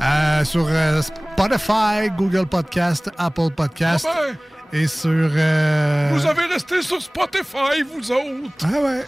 Euh, sur Spotify, Google Podcast, Apple Podcast Ah et sur... euh, Vous avez resté sur Spotify, vous autres. Ah ouais.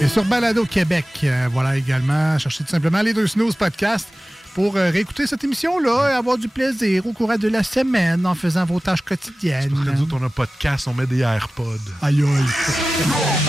Et sur Balado Québec, euh, voilà également. Cherchez tout simplement les deux Snooze Podcast pour euh, réécouter cette émission-là et avoir du plaisir au courant de la semaine en faisant vos tâches quotidiennes. Parce que nous autres, on a pas de casse, on met des AirPods. Aïe aïe.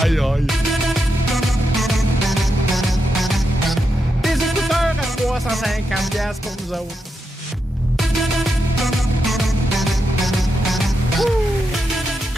aïe aïe. Des écouteurs à 350 piastres pour nous autres.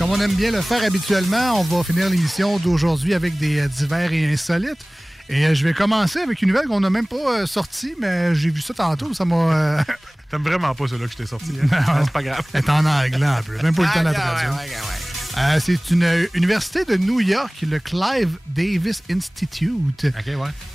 Comme on aime bien le faire habituellement, on va finir l'émission d'aujourd'hui avec des euh, divers et insolites. Et euh, je vais commencer avec une nouvelle qu'on n'a même pas euh, sortie, mais j'ai vu ça tantôt, ça m'a... euh, T'aimes vraiment pas celui-là que je t'ai sorti. hein? Ah, c'est pas grave. Elle est en anglais en plus, même pas le temps de la Ah, traduire. ouais, ouais, ouais. Euh, c'est une euh, université de New York, le Clive Davis Institute,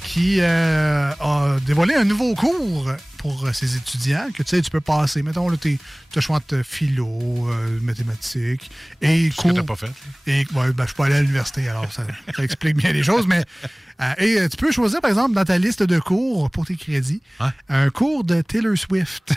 qui euh, a dévoilé un nouveau cours pour euh, ses étudiants que tu sais, tu peux passer. Mettons, tu as choix de philo, euh, mathématiques et cours. que t'as pas fait. Et ouais, ben, je suis pas allé à l'université, alors ça, ça explique bien les choses. Mais euh, et euh, tu peux choisir, par exemple, dans ta liste de cours pour tes crédits, un cours de Taylor Swift.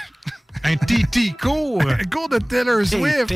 un TT cours? un cours de Taylor Swift.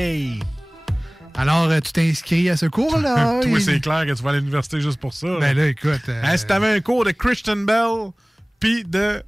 Alors, euh, tu t'es inscrit à ce cours-là. Et- c'est clair que tu vas à l'université juste pour ça. Ben là, écoute. euh, Hein, si t'avais un cours de Christian Bell puis de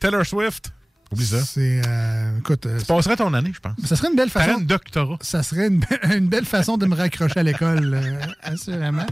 Taylor Swift, oublie ça. C'est. euh, écoute. euh, Tu passerais ton année, je pense. ça serait une belle façon. Une doctorat. Ça serait une, be- une belle façon de me raccrocher à l'école, euh, assurément.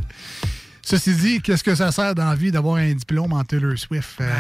Ceci dit, qu'est-ce que ça sert dans la vie d'avoir un diplôme en Taylor Swift? Euh,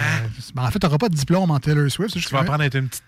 ben, en fait, tu n'auras pas de diplôme en Taylor Swift. juste Tu vas apprendre à être une petite.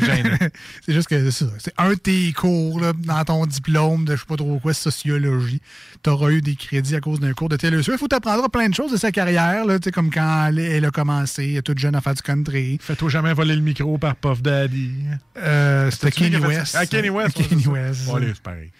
Gênant. c'est juste que c'est ça. C'est un de tes cours là, dans ton diplôme de je sais pas trop quoi, sociologie. Tu auras eu des crédits à cause d'un cours de Taylor Swift où tu apprendras plein de choses de sa carrière, là, tu sais, comme quand elle, elle a commencé, toute jeune à faire du country. Fais-toi jamais voler le micro par Puff Daddy. Euh, C'était fait West. Ah, Kanye West, ça. West. Bon, allez, c'est pareil.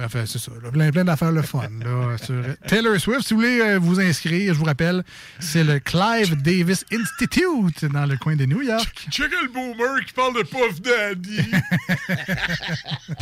Euh, c'est ça. là. Plein, plein d'affaires le fun. là, sur Taylor Swift, si vous voulez euh, vous inscrire, je vous rappelle, c'est le Clive Davis Institute dans le coin de New York. Check le boomer qui parle de Puff Daddy.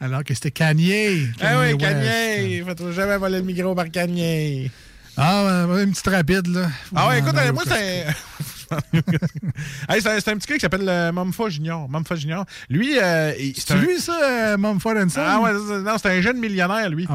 Alors que c'était Kanye. ah oui. Kanye. Fais-toi jamais voler le micro par Kanye. Ah, ouais, une petite rapide, là. Ah ouais, écoute, euh, moi, c'est. hey, c'est un, c'est un petit gars qui s'appelle euh, Mumfa Junior. Mumfa Junior. Lui, euh, C'est un- lui, ça, euh, Son? Ah ouais, c'est- non, c'est un jeune millionnaire, lui.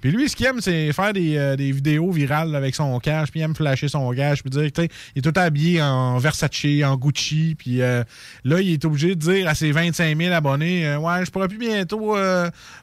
Puis lui, ce qu'il aime, c'est faire des, euh, des vidéos virales avec son cash, puis il aime flasher son cash, puis dire, tu sais, il est tout habillé en Versace, en Gucci, puis euh, là, il est obligé de dire à ses 25 000 abonnés, euh, ouais, je pourrais plus bientôt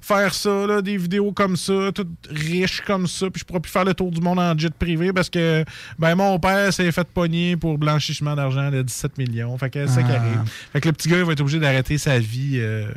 faire ça, là, des vidéos comme ça, toutes riches comme ça, puis je pourrais plus faire le tour du monde en jet privé parce que, ben, mon père s'est fait pogner pour blanchissement d'argent de 17 millions. Fait que c'est ça qui Ah. arrive. Fait que le petit gars, il va être obligé d'arrêter sa vie euh,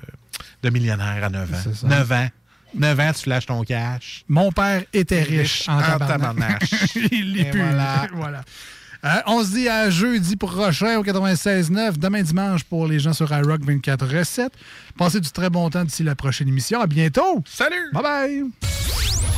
de millionnaire à 9 C'est ans. ça. 9 ans. 9 ans, tu flashes ton cash. Mon père était riche en. Il Et l'est plus. voilà. voilà. Euh, on se dit à jeudi prochain au 96.9, demain dimanche pour les gens sur iRock 24 recettes. Passez du très bon temps d'ici la prochaine émission. À bientôt. Salut. Bye bye.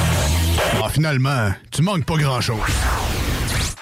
Ah, finalement, tu manques pas grand-chose.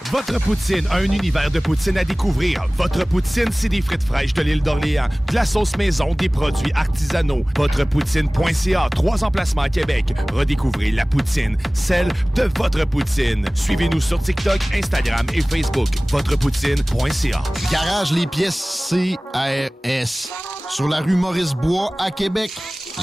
Votre poutine, un univers de poutine à découvrir. Votre poutine, c'est des frites fraîches de l'île d'Orléans, de la sauce maison, des produits artisanaux. Votrepoutine.ca, trois emplacements à Québec. Redécouvrez la poutine, celle de votre poutine. Suivez-nous sur TikTok, Instagram et Facebook. Votrepoutine.ca. Garage les pièces CRS. Sur la rue Maurice-Bois à Québec.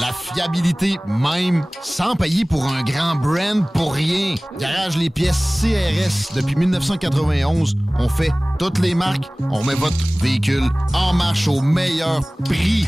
La fiabilité même, sans payer pour un grand brand pour rien. Garage les pièces CRS. Depuis 1991, on fait toutes les marques. On met votre véhicule en marche au meilleur prix.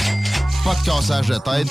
Pas de cassage de tête.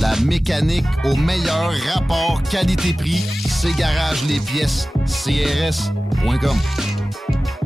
La mécanique au meilleur rapport qualité-prix. C'est Garage les pièces CRS.com.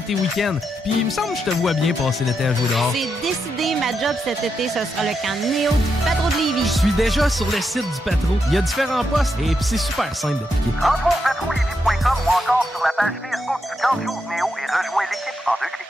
et tes week-ends. Puis il me semble que je te vois bien passer l'été à jouer dehors. C'est décidé, ma job cet été, ce sera le camp Néo du Patro de Lévis. Je suis déjà sur le site du patron. Il y a différents postes et puis c'est super simple d'appliquer. Rentre au patrolévis.com ou encore sur la page Facebook du Camp Néo et rejoins l'équipe en deux clics.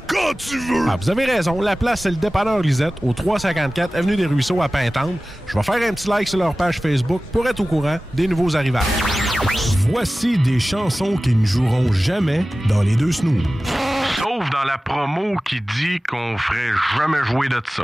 quand tu veux! Ah, vous avez raison. La place, c'est le dépanneur Lisette, au 354 Avenue des Ruisseaux à Pintante. Je vais faire un petit like sur leur page Facebook pour être au courant des nouveaux arrivages. Voici des chansons qui ne joueront jamais dans les deux snooze. Sauf dans la promo qui dit qu'on ferait jamais jouer de ça.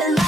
Fuck